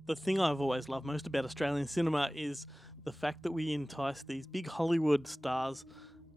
The thing I've always loved most about Australian cinema is the fact that we entice these big Hollywood stars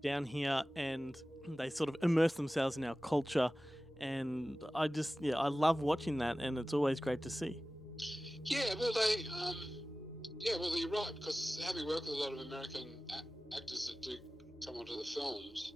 down here and they sort of immerse themselves in our culture. And I just, yeah, I love watching that, and it's always great to see. Yeah, well, they, um, yeah, well, you're right because having worked with a lot of American a- actors that do come onto the films,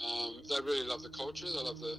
um, they really love the culture. They love the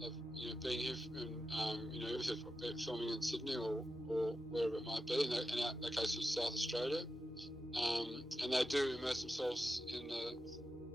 love you know being here and um, you know if they're filming in Sydney or, or wherever it might be. In the, in that case, of South Australia, um, and they do immerse themselves in the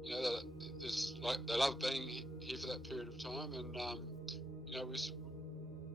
you know they, like they love being here for that period of time, and um, you know we,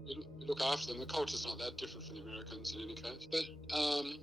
we look after them. The culture's not that different from the Americans in any case, but um,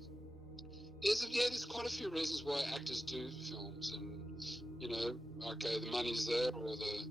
there's yeah, there's quite a few reasons why actors do films, and you know, okay, the money's there, or the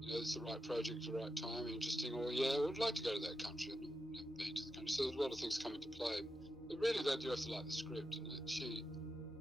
you know, it's the right project, at the right time, interesting, or yeah, would like to go to that country. I've never been to the country, so there's a lot of things come into play. But really, they do have to like the script, and she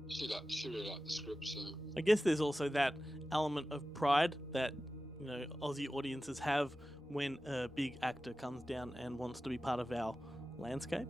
she like she really liked the script, so. I guess there's also that element of pride that you know Aussie audiences have when a big actor comes down and wants to be part of our landscape.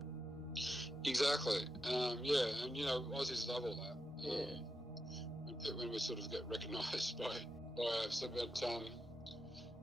Exactly. Um, yeah, and you know, Aussies love all that. Yeah. when, when we sort of get recognised by by us, but um,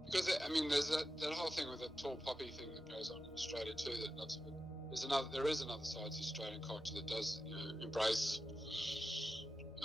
because I mean, there's that, that whole thing with the tall poppy thing that goes on in Australia too. That lots of it, there's another there is another side to Australian culture that does you know embrace.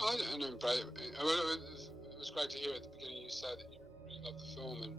I don't know, embrace. It was- great to hear at the beginning you say that you really loved the film and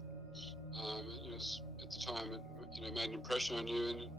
um, you know s- at the time it you know made an impression on you and you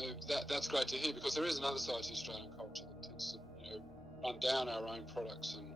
know that that's great to hear because there is another side to Australian culture that tends to you know run down our own products and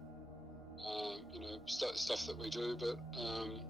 um, you know st- stuff that we do, but um,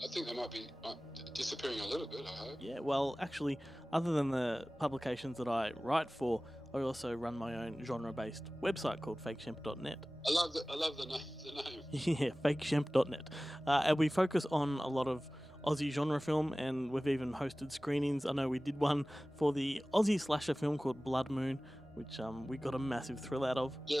I think they might be uh, disappearing a little bit. I hope. Yeah, well, actually, other than the publications that I write for, I also run my own genre-based website called FakeShemp.net. I love the I love the, na- the name. yeah, fakeshemp.net. Uh, and we focus on a lot of Aussie genre film, and we've even hosted screenings. I know we did one for the Aussie slasher film called Blood Moon, which um, we got a massive thrill out of. Yeah,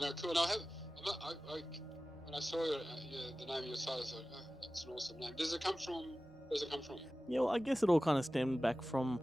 no, cool. And I have I, I, when I saw your, yeah, the name of your site, I thought, oh, that's an awesome name. Does it come from? Where does it come from? Yeah, well, I guess it all kind of stemmed back from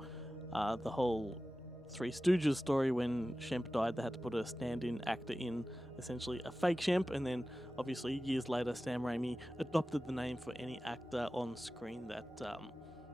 uh, the whole Three Stooges story when Shemp died. They had to put a stand-in actor in, essentially a fake Shemp, and then obviously years later, Sam Raimi adopted the name for any actor on screen that um,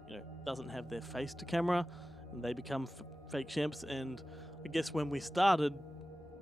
you know doesn't have their face to camera, and they become f- fake Shemps. And I guess when we started,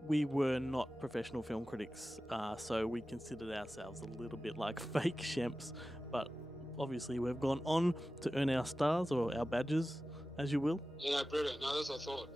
we were not professional film critics, uh, so we considered ourselves a little bit like fake Shemps, but obviously we've gone on to earn our stars or our badges, as you will. Yeah, brilliant. No, that's what I thought.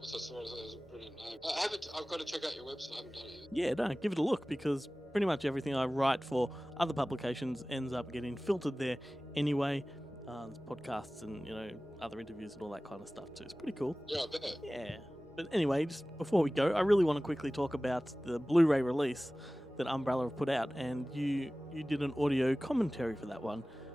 Once I saw it, I thought it was a brilliant name. I haven't. I've got to check out your website. I haven't done it yet. Yeah, no, give it a look because pretty much everything I write for other publications ends up getting filtered there anyway. Uh, there's podcasts and you know other interviews and all that kind of stuff too. It's pretty cool. Yeah, I bet. Yeah. But anyway, just before we go, I really want to quickly talk about the Blu-ray release that Umbrella have put out, and you you did an audio commentary for that one.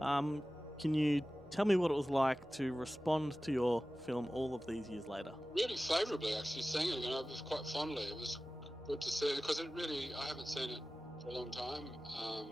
Um, can you tell me what it was like to respond to your film all of these years later? Really favourably, actually, seeing it. I was quite fondly. It was good to see it because it really. I haven't seen it for a long time. Um,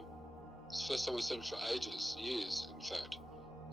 it's the first time I've seen it for ages, years, in fact.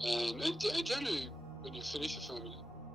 And, and, and generally, when you finish a film,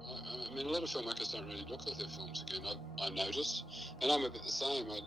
I, I mean, a lot of filmmakers don't really look at their films again. I, I noticed, and I'm a bit the same. I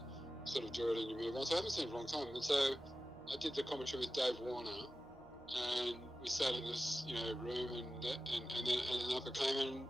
sort of do it and you move on. So I haven't seen it for a long time. And so I did the commentary with Dave Warner, and we sat in this, you know, room, and and and then and up came, in,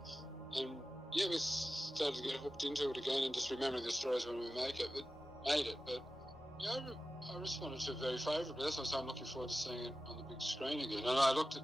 and yeah, we started to get hooked into it again, and just remembering the stories when we make it, but made it. But yeah, I, re- I responded to it very favourably. That's why I'm looking forward to seeing it on the big screen again. And I looked at,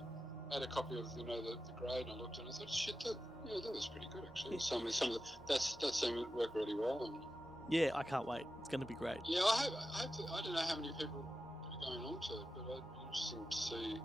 had a copy of you know the, the grade, and I looked at it, and I thought, shit, that yeah, that was pretty good actually. Some some of the, that's that seemed to work really well. And Yeah, I can't wait. It's going to be great. yeah, I hope, I hope that, I don't know how many people are going on to it, but it'd be interesting to see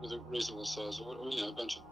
with a reasonable size, or you know, a bunch of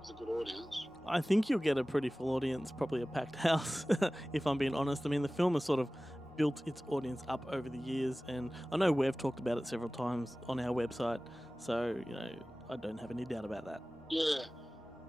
with a good audience. I think you'll get a pretty full audience, probably a packed house, if I'm being honest. I mean, the film has sort of built its audience up over the years, and I know we've talked about it several times on our website, so, you know, I don't have any doubt about that. Yeah.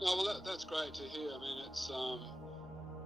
No, well, that, that's great to hear. I mean, it's um,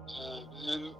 uh, and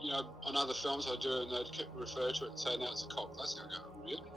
you know, on other films I do, and they'd refer to it and say, "No, it's a cult classic." I go?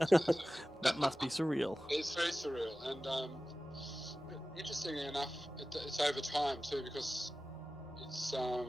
that must be surreal. It's very surreal, and um, interestingly enough, it, it's over time too because it's um,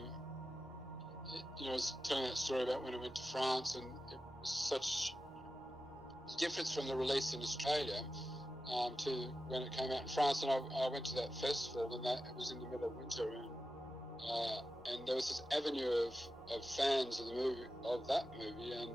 it, you know, I was telling that story about when I went to France, and it was such difference from the release in Australia um, to when it came out in France. And I, I went to that festival, and that it was in the middle of winter, and uh, and there was this avenue of, of fans of the movie of that movie, and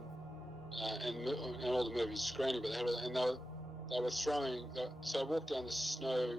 uh, and and all the movies screening, but they had, and they were they were throwing. So I walked down the snow,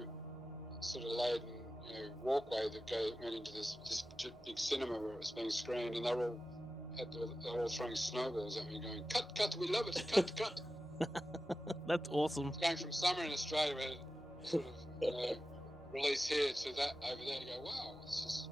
sort of laden, you know, walkway that go went into this this big cinema where it was being screened, and they were all had they were all throwing snowballs at me, going, "Cut, cut, we love it, cut, cut." That's awesome. Going from summer in Australia, where sort of you know, release here to that over there, you go, "Wow, this is."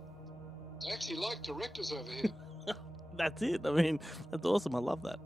They actually like directors over here. That's it. I mean, that's awesome. I love that.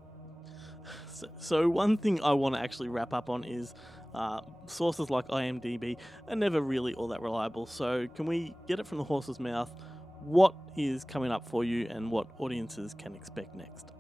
So, one thing I want to actually wrap up on is uh, sources like IMDb are never really all that reliable. So can we get it from the horse's mouth? What is coming up for you, and what audiences can expect next?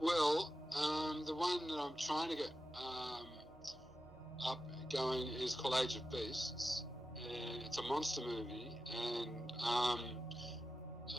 Well, um, the one that I'm trying to get um, up going is called Age of Beasts, and it's a monster movie. And um,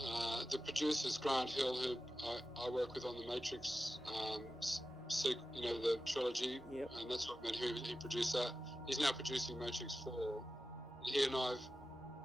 uh, the producer's Grant Hill, who I, I work with on the Matrix, you know, the trilogy, and that's what meant who he produced that. He's now producing Matrix Four. He and I've,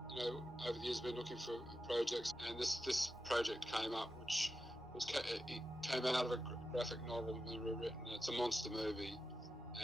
you know, over the years been looking for projects, and this this project came up, which was ca- it came out of a gra- graphic novel being rewritten. It's a monster movie,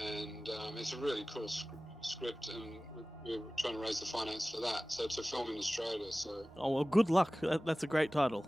and um, it's a really cool sc- script, and we- we're trying to raise the finance for that. So it's a film in Australia. So Oh well, good luck. That, that's a great title.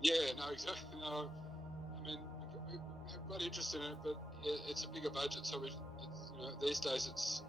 yeah, no, exactly. No, got interest in it, but it, it's a bigger budget, so we, you know, these days it's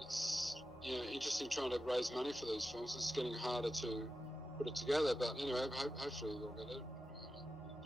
it's you know interesting trying to raise money for these films. It's getting harder to put it together, but anyway, ho- hopefully we'll get it.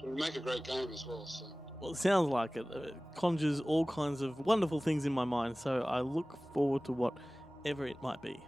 It'll make a great game as well. So. Well, it sounds like it. It conjures all kinds of wonderful things in my mind, so I look forward to whatever it might be.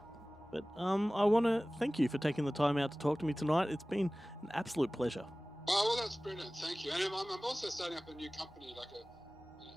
But um, I want to thank you for taking the time out to talk to me tonight. It's been an absolute pleasure. Oh, well, that's brilliant. Thank you. And I'm, I'm also starting up a new company, like a,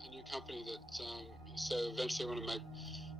a new company that, um, so eventually I want to make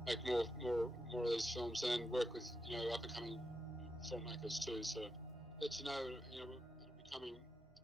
make more more more of these films and work with you know up and coming filmmakers too. So let you know, you know, coming,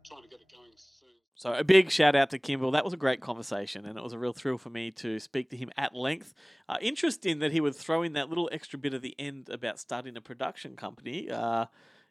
trying to get it going soon. So a big shout out to Kimble. That was a great conversation, and it was a real thrill for me to speak to him at length. Uh, interesting that he would throw in that little extra bit at the end about starting a production company. Uh,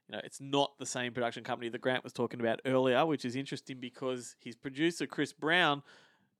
you know, it's not the same production company that Grant was talking about earlier, which is interesting because his producer Chris Brown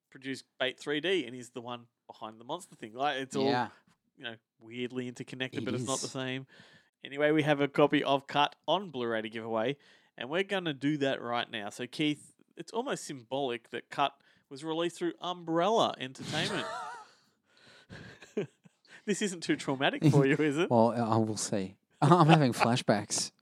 produced Bait 3D, and he's the one behind the monster thing. Like it's all Yeah. you know weirdly interconnected, It but it's not the same. Anyway, we have a copy of Cut on Blu-ray to give away, and we're going to do that right now. So, Keith, it's almost symbolic that Cut was released through Umbrella Entertainment. this isn't too traumatic for you, is it? well, I will see. I'm having flashbacks.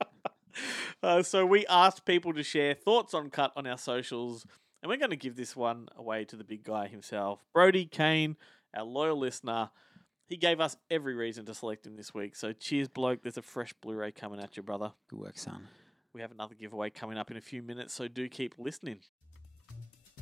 Uh, so we asked people to share thoughts on Cut on our socials, and we're going to give this one away to the big guy himself, Brody Kane, our loyal listener. He gave us every reason to select him this week. So cheers, bloke. There's a fresh Blu-ray coming at you, brother. Good work, son. We have another giveaway coming up in a few minutes, so do keep listening.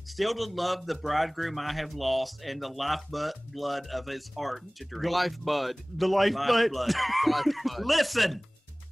Still to love the bridegroom I have lost and the lifeblood blood of his heart to drink. The lifeblood. The Lifeblood. Lifeblood. Listen,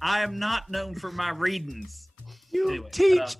I am not known for my readings. You Anyway, teach uh,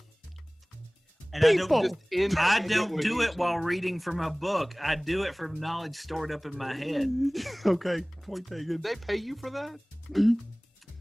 and I people. don't, Just I don't do each it while reading from a book. I do it from knowledge stored up in my head. okay, point taken. They pay you for that?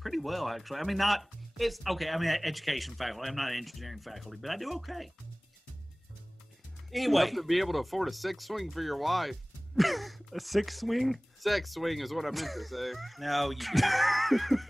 Pretty well, actually. I mean, not it's okay. I mean, education faculty. I'm not engineering faculty, but I do okay. Anyway, Enough to be able to afford a six swing for your wife. a six swing? Sex swing is what I meant to say. No, you.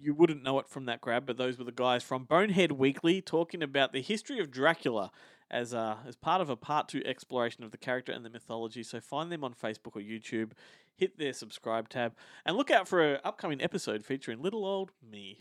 You wouldn't know it from that grab, but those were the guys from Bonehead Weekly talking about the history of Dracula as uh, as part of a part two exploration of the character and the mythology. So find them on Facebook or YouTube, hit their subscribe tab, and look out for an upcoming episode featuring little old me.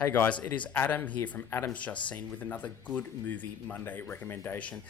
Hey guys, it is Adam here from Adam's Just Seen with another Good Movie Monday recommendation.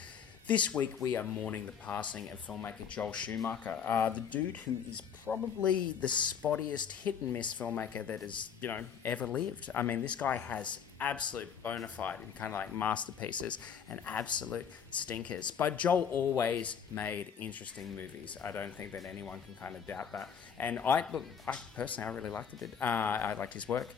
This week we are mourning the passing of filmmaker Joel Schumacher, uh, the dude who is probably the spottiest hit and miss filmmaker that has, you know, ever lived. I mean, this guy has absolute bona fide and kind of like masterpieces and absolute stinkers. But Joel always made interesting movies. I don't think that anyone can kind of doubt that. And I look, I personally, I really liked it. Uh, I liked his work,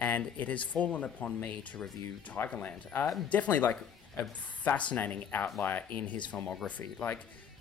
and it has fallen upon me to review Tigerland. Uh, definitely like a fascinating outlier in his filmography. Like,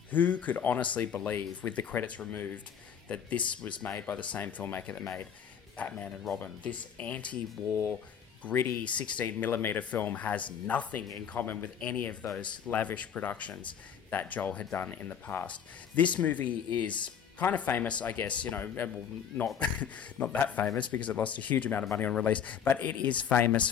who could honestly believe, with the credits removed, that this was made by the same filmmaker that made Batman and Robin? This anti-war, gritty 16 millimeter film has nothing in common with any of those lavish productions. that Joel had done in the past. This movie is kind of famous, I guess. You know, uh, well, not not that famous because it lost a huge amount of money on release, but it is famous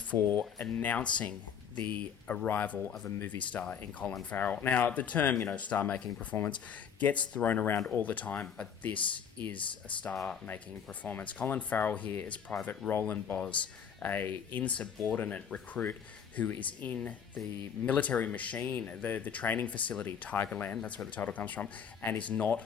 for announcing the arrival of a movie star in Colin Farrell. Now, the term, you know, star-making performance gets thrown around all the time, but this is a star-making performance. Colin Farrell here is Private Roland Bozz, a insubordinate recruit who is in the military machine, the, the training facility, Tigerland, that's where the title comes from, and is not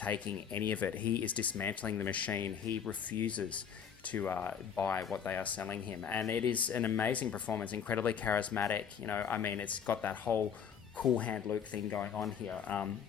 taking any of it. He is dismantling the machine. He refuses to uh, buy what they are selling him. And it is an amazing performance, incredibly charismatic. You know, I mean, it's got that whole cool hand Luke thing going on here. Um,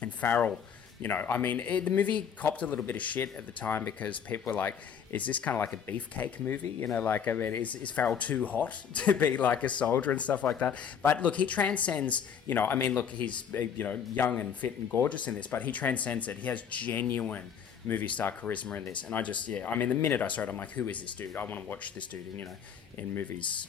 and Farrell, you know, I mean, it, the movie copped a little bit of shit at the time because people were like, is this kind of like a beefcake movie? You know, like, I mean, is, is Farrell too hot to be like a soldier and stuff like that? But look, he transcends, you know, I mean, look, he's, uh, you know, young and fit and gorgeous in this, but he transcends it. He has genuine movie star charisma in this. And I just, yeah, I mean, the minute I saw it, I'm like, who is this dude? I want to watch this dude in, you know, in movies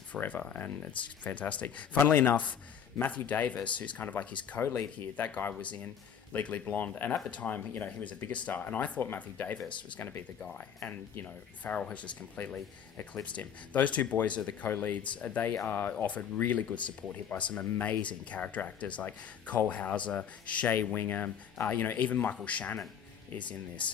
forever. And it's fantastic. Funnily enough, Matthew Davis, who's kind of like his co-lead here, that guy was in Legally Blonde, and at the time, you know, he was a bigger star, and I thought Matthew Davis was going to be the guy, and you know, Farrell has just completely eclipsed him. Those two boys are the co-leads. They are offered really good support here by some amazing character actors like Cole Hauser, Shea Whigham, uh, you know, even Michael Shannon is in this,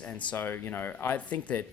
and so you know, I think that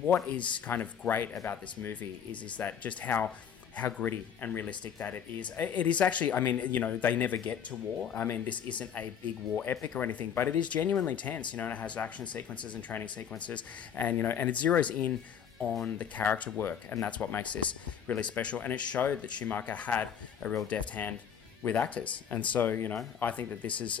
what is kind of great about this movie is is that just how how gritty and realistic that it is. It is actually, I mean, you know, they never get to war. I mean, this isn't a big war epic or anything, but it is genuinely tense. You know, and it has action sequences and training sequences, and you know, and it zeroes in on the character work, and that's what makes this really special. And it showed that Schumacher had a real deft hand with actors. And so, you know, I think that this is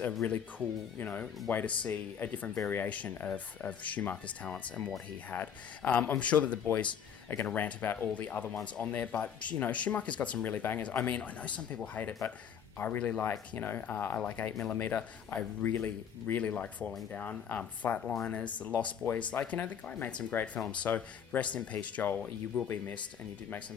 a really cool, you know, way to see a different variation of, of Schumacher's talents and what he had. Um, I'm sure that the boys are going to rant about all the other ones on there, but, you know, Schumacher's got some really bangers. I mean, I know some people hate it, but I really like, you know, uh, I like 8mm. I really, really like Falling Down. Um, Flatliners, The Lost Boys. Like, you know, the guy made some great films. So rest in peace, Joel. You will be missed, and you did make some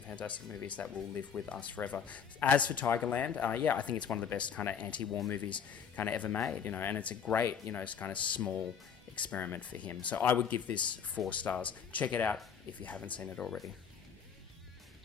fantastic movies that will live with us forever. As for Tigerland, uh, yeah, I think it's one of the best kind of anti-war movies kind of ever made, you know, and it's a great, you know, it's kind of small experiment for him. So I would give this four stars. Check it out if you haven't seen it already.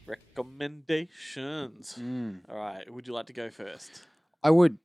Recommendations. Mm. All right. Would you like to go first? I would.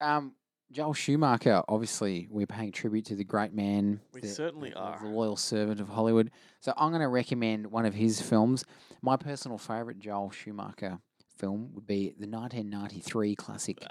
Um, Joel Schumacher, obviously, we're paying tribute to the great man. We the- certainly the- are. The loyal servant of Hollywood. So I'm going to recommend one of his films. My personal favourite Joel Schumacher film would be the 1993 classic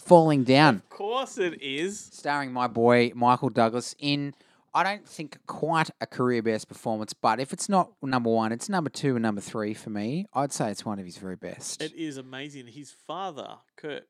Falling Down, Of course it is. starring my boy Michael Douglas in. I don't think quite a career best performance, but if it's not number one, it's number two and number three for me. I'd say it's one of his very best. It is amazing. His father, Kirk,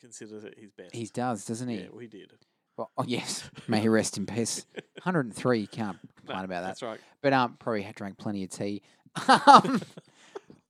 considers it his best. He does, doesn't he? Yeah, we did. Well, oh yes, may he rest in peace. 103, you can't complain about that. that's right. But um, probably had drank plenty of tea. um,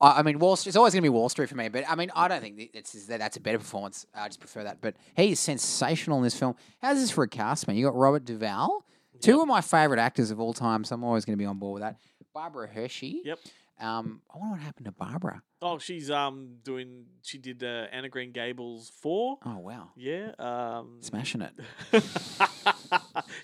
I, I mean, Wall Street. It's always going to be Wall Street for me. But I mean, I don't think that it's that's a better performance. I just prefer that. But he is sensational in this film. How's this for a cast, man? You got Robert Duvall, two of my favorite actors of all time. So I'm always going to be on board with that. Barbara Hershey. Yep. Um, I wonder what happened to Barbara. Oh, she's um doing. She did uh, Anna Green Gables four. Oh wow, Yeah. Um, smashing it.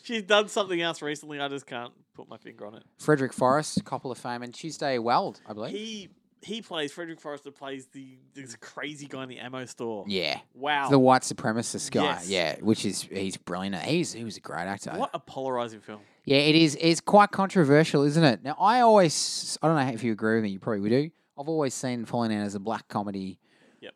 she's done something else recently. I just can't put my finger on it. Frederick Forrest, couple of fame, and Tuesday Weld, I believe. He he plays Frederick Forrester plays the this crazy guy in the ammo store. Yeah. Wow. The white supremacist guy. Yes. Yeah, which is he's brilliant. He's he was a great actor. What a polarizing film. Yeah, it is. It's quite controversial, isn't it? Now, I always, I don't know if you agree with me. You probably would do. I've always seen Falling Out as a black comedy, Yep.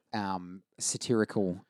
um, satirical,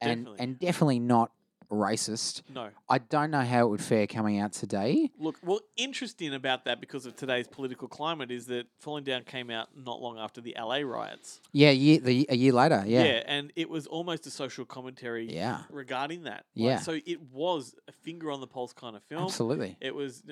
and Definitely. and definitely not racist. No. I don't know how it would fare coming out today. Look, well, interesting about that because of today's political climate is that Falling Down came out not long after the LA riots. Yeah, year, the, a year later. Yeah. Yeah, and it was almost a social commentary Yeah. regarding that. Like, Yeah. so it was a finger on the pulse kind of film. Absolutely. It was.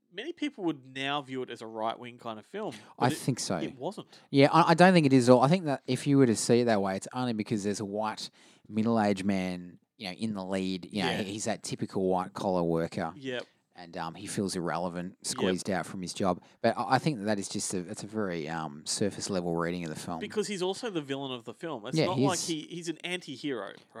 Many people would now view it as a right wing kind of film. I it- think so. It wasn't. Yeah, I, I don't think it is all. I think that if you were to see it that way, it's only because there's a white middle aged man, you know, in the lead. You know, Yeah. he's that typical white collar worker. Yep. and um, he feels irrelevant, squeezed out from his job. But I think that, that is just a it's a very um, surface level reading of the film. Because he's also the villain of the film. It's Yeah, not like he's- he, he's an anti-hero, right?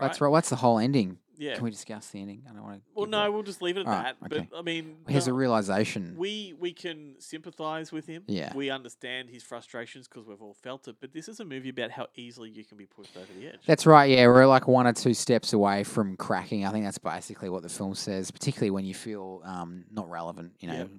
That's right. What's the whole ending? Yeah. Can we discuss the ending? I don't want to. Well, no, we'll just leave it at Alright, that. okay. But I mean, He has the- a realization. We we can sympathise with him. Yeah. We understand his frustrations because we've all felt it. But this is a movie about how easily you can be pushed over the edge. That's right. Yeah, we're like one or two steps away from cracking. I think that's basically what the film says, particularly when you feel um, not relevant. You know, Yep.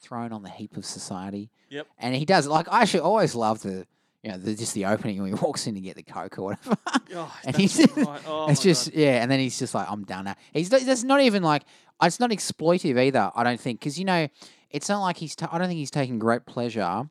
thrown on the heap of society. Yep. And he does. Like I actually always love the. You know, the, just the opening when he walks in to get the coke or whatever, Oh, and he's right. Oh it's just God. yeah, and then he's just like, I'm done now. He's that's not even like it's not exploitive either. I don't think because you know it's not like he's. Ta- I don't think he's taking great pleasure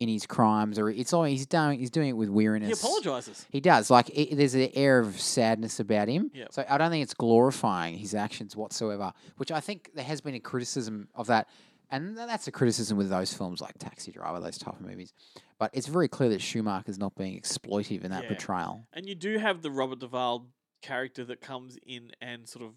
in his crimes or it's all he's doing. He's doing it with weariness. He apologises. He does. Like it, there's an air of sadness about him. Yep. So I don't think it's glorifying his actions whatsoever. Which I think there has been a criticism of that, and that's a criticism with those films like Taxi Driver, those type of movies. But it's very clear that Schumacher's not being exploitive in that Yeah. portrayal. And you do have the Robert Duvall character that comes in and sort of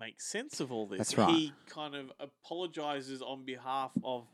makes sense of all this. That's right. He kind of apologizes on behalf of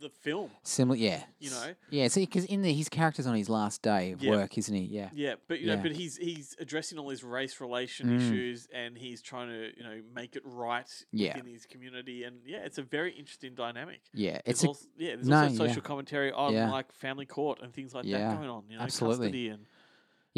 the film. Similar, yeah. You know? Yeah, see, because in the his character's on his last day of Yeah. work, isn't he? Yeah. Yeah, but you Yeah. know, but he's he's addressing all his race relation Mm. issues, and he's trying to you know make it right Yeah. within his community, and yeah, it's a very interesting dynamic. Yeah, There's it's a- also, yeah, there's no, also social yeah. commentary on Yeah. like family court and things like Yeah, that going on. You know, absolutely. custody and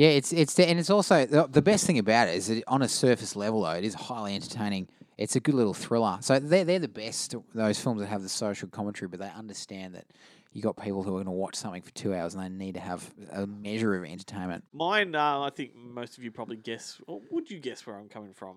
Yeah, it's it's and it's also the, the best thing about it is that on a surface level though, it is highly entertaining. It's a good little thriller. So they're they're the best those films that have the social commentary, but they understand that you got people who are going to watch something for two hours and they need to have a measure of entertainment. Mine, uh, I think most of you probably guess, or would you guess where I'm coming from?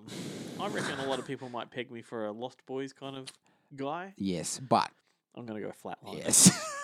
I reckon a lot of people might peg me for a Lost Boys kind of guy. Yes, but I'm going to go flatline. yes,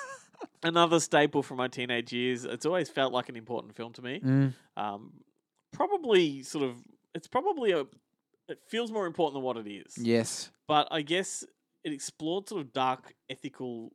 Another staple from my teenage years. It's always felt like an important film to me. Mm. Um, probably sort of, it's probably a, it feels more important than what it is. yes, But I guess it explored sort of dark ethical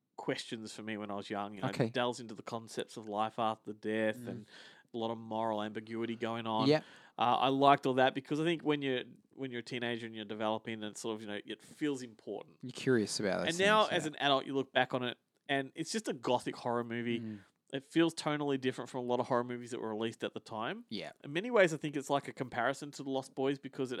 questions for me when I was young. You know, Okay. it delves into the concepts of life after death Mm. and a lot of moral ambiguity going on. Yep. Uh, I liked all that because I think when you're when you're a teenager and you're developing, and sort of you know it feels important. you're curious about those and now, things, as an adult, you look back on it, and it's just a gothic horror movie. Mm. It feels tonally different from a lot of horror movies that were released at the time. Yeah. In many ways, I think it's like a comparison to The Lost Boys because it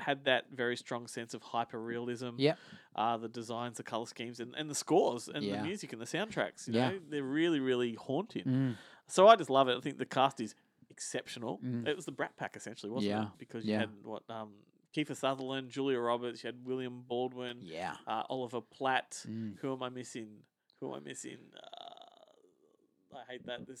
had that very strong sense of hyper realism. Yep. Uh, the designs, the color schemes, and, and the scores, and Yeah. the music and the soundtracks. You Yeah. know, they're really, really haunting. Mm. So I just love it. I think the cast is exceptional. Mm. It was the Brat Pack essentially, wasn't Yeah. it? Because you Yeah. had what um, Kiefer Sutherland, Julia Roberts, you had William Baldwin, Yeah. uh, Oliver Platt. Mm. Who am I missing? Who am I missing? Uh, I hate that. There's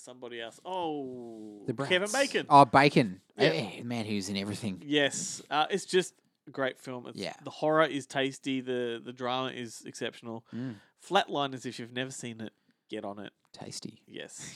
somebody else. Oh, the Kevin. Bacon. Oh, Bacon. Yeah. Eh, man, who's in everything. Yes, uh, it's just a great film. It's, Yeah. the horror is tasty. the The drama is exceptional. Mm. Flatliners, if you've never seen it, get on it. Tasty. Yes.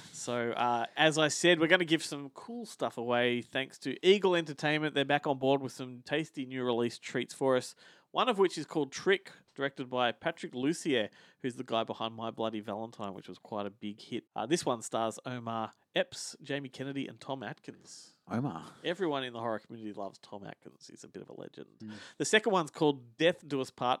So, uh, as I said, we're going to give some cool stuff away thanks to Eagle Entertainment. They're back on board with some tasty new release treats for us. One of which is called Trick, directed by Patrick Lussier, who's the guy behind My Bloody Valentine, which was quite a big hit. Uh, this one stars Omar Epps, Jamie Kennedy, and Tom Atkins. Omar. Everyone in the horror community loves Tom Atkins. He's a bit of a legend. Mm. The second one's called Death Do Us Part,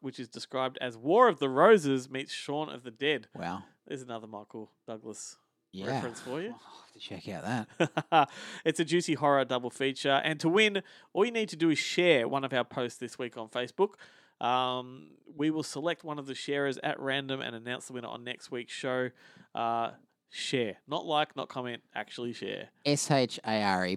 which is described as War of the Roses meets Shaun of the Dead. Wow. There's another Michael Douglas Yeah. reference for you. I'll have to check out that. it's a juicy horror double feature. And to win, all you need to do is share one of our posts this week on Facebook. Um, we will select one of the sharers at random and announce the winner on next week's show. Uh, share, not like, not comment, actually share. S H A R E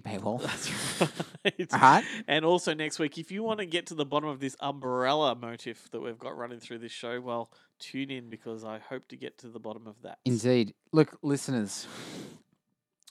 people. That's right. Alright. And also next week, if you want to get to the bottom of this umbrella motif that we've got running through this show, well, tune in because I hope to get to the bottom of that. Indeed. Look, listeners,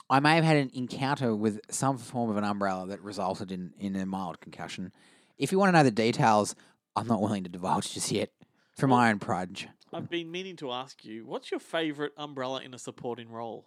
I may have had an encounter with some form of an umbrella that resulted in, in a mild concussion. If you want to know the details, I'm not willing to divulge just yet for my own pride. I've been meaning to ask you, what's your favourite umbrella in a supporting role?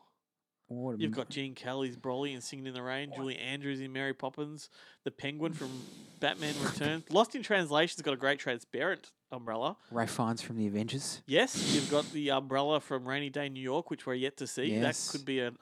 What You've got Gene Kelly's Broly in Singing in the Rain, Julie Andrews in Mary Poppins, the Penguin from Batman Returns. Lost in Translation's got a great transparent umbrella. Ralph Fiennes from the Avengers. Yes, you've got the umbrella from Rainy Day New York, which we're yet to see. Yes. That could be a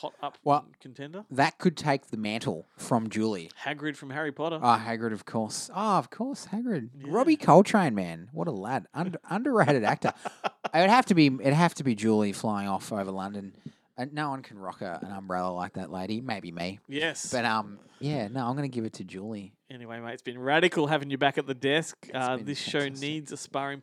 hot up Well, contender. That could take the mantle from Julie. Hagrid from Harry Potter. Ah, Hagrid, of course. Ah, of course, Hagrid. Robbie Coltrane, man, what a lad, Under, underrated actor. it would have to be. It'd have to be Julie flying off over London. And no one can rock a, an umbrella like that lady. Maybe me. Yes. But um, yeah, no, I'm going to give it to Julie. Anyway, mate, it's been radical having you back at the desk. Uh, this show needs a sparring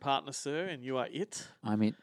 partner, sir, and you are it. I'm it.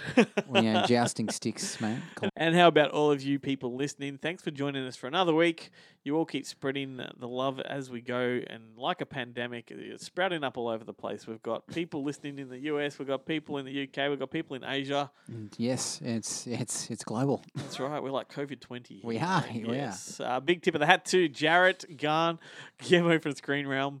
Well, yeah, jousting sticks, mate. Come And how about all of you people listening? Thanks for joining us for another week. You all keep spreading the love as we go, and like a pandemic, it's sprouting up all over the place. We've got people listening in the US, we've got people in the UK, we've got people in Asia. on. Yes, it's it's it's global. That's right. We're like COVID 20. We are, we are. Uh, big tip of the hat to Jarrett, Garn, Guillermo from Screen Realm,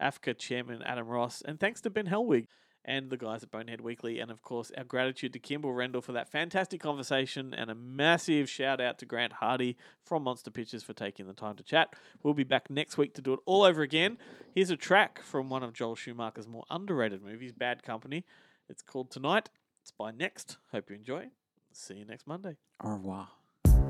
Africa Chairman Adam Ross, and thanks to Ben Helwig and the guys at Bonehead Weekly. And of course, our gratitude to Kimble Rendall for that fantastic conversation, and a massive shout out to Grant Hardy from Monster Pictures for taking the time to chat. We'll be back next week to do it all over again. Here's a track from one of Joel Schumacher's more underrated movies, Bad Company. It's called Tonight. It's by Next. Hope you enjoy. See you next Monday. Au revoir.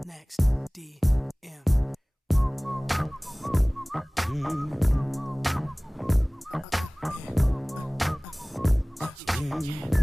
Next D Somebody mm. Yeah.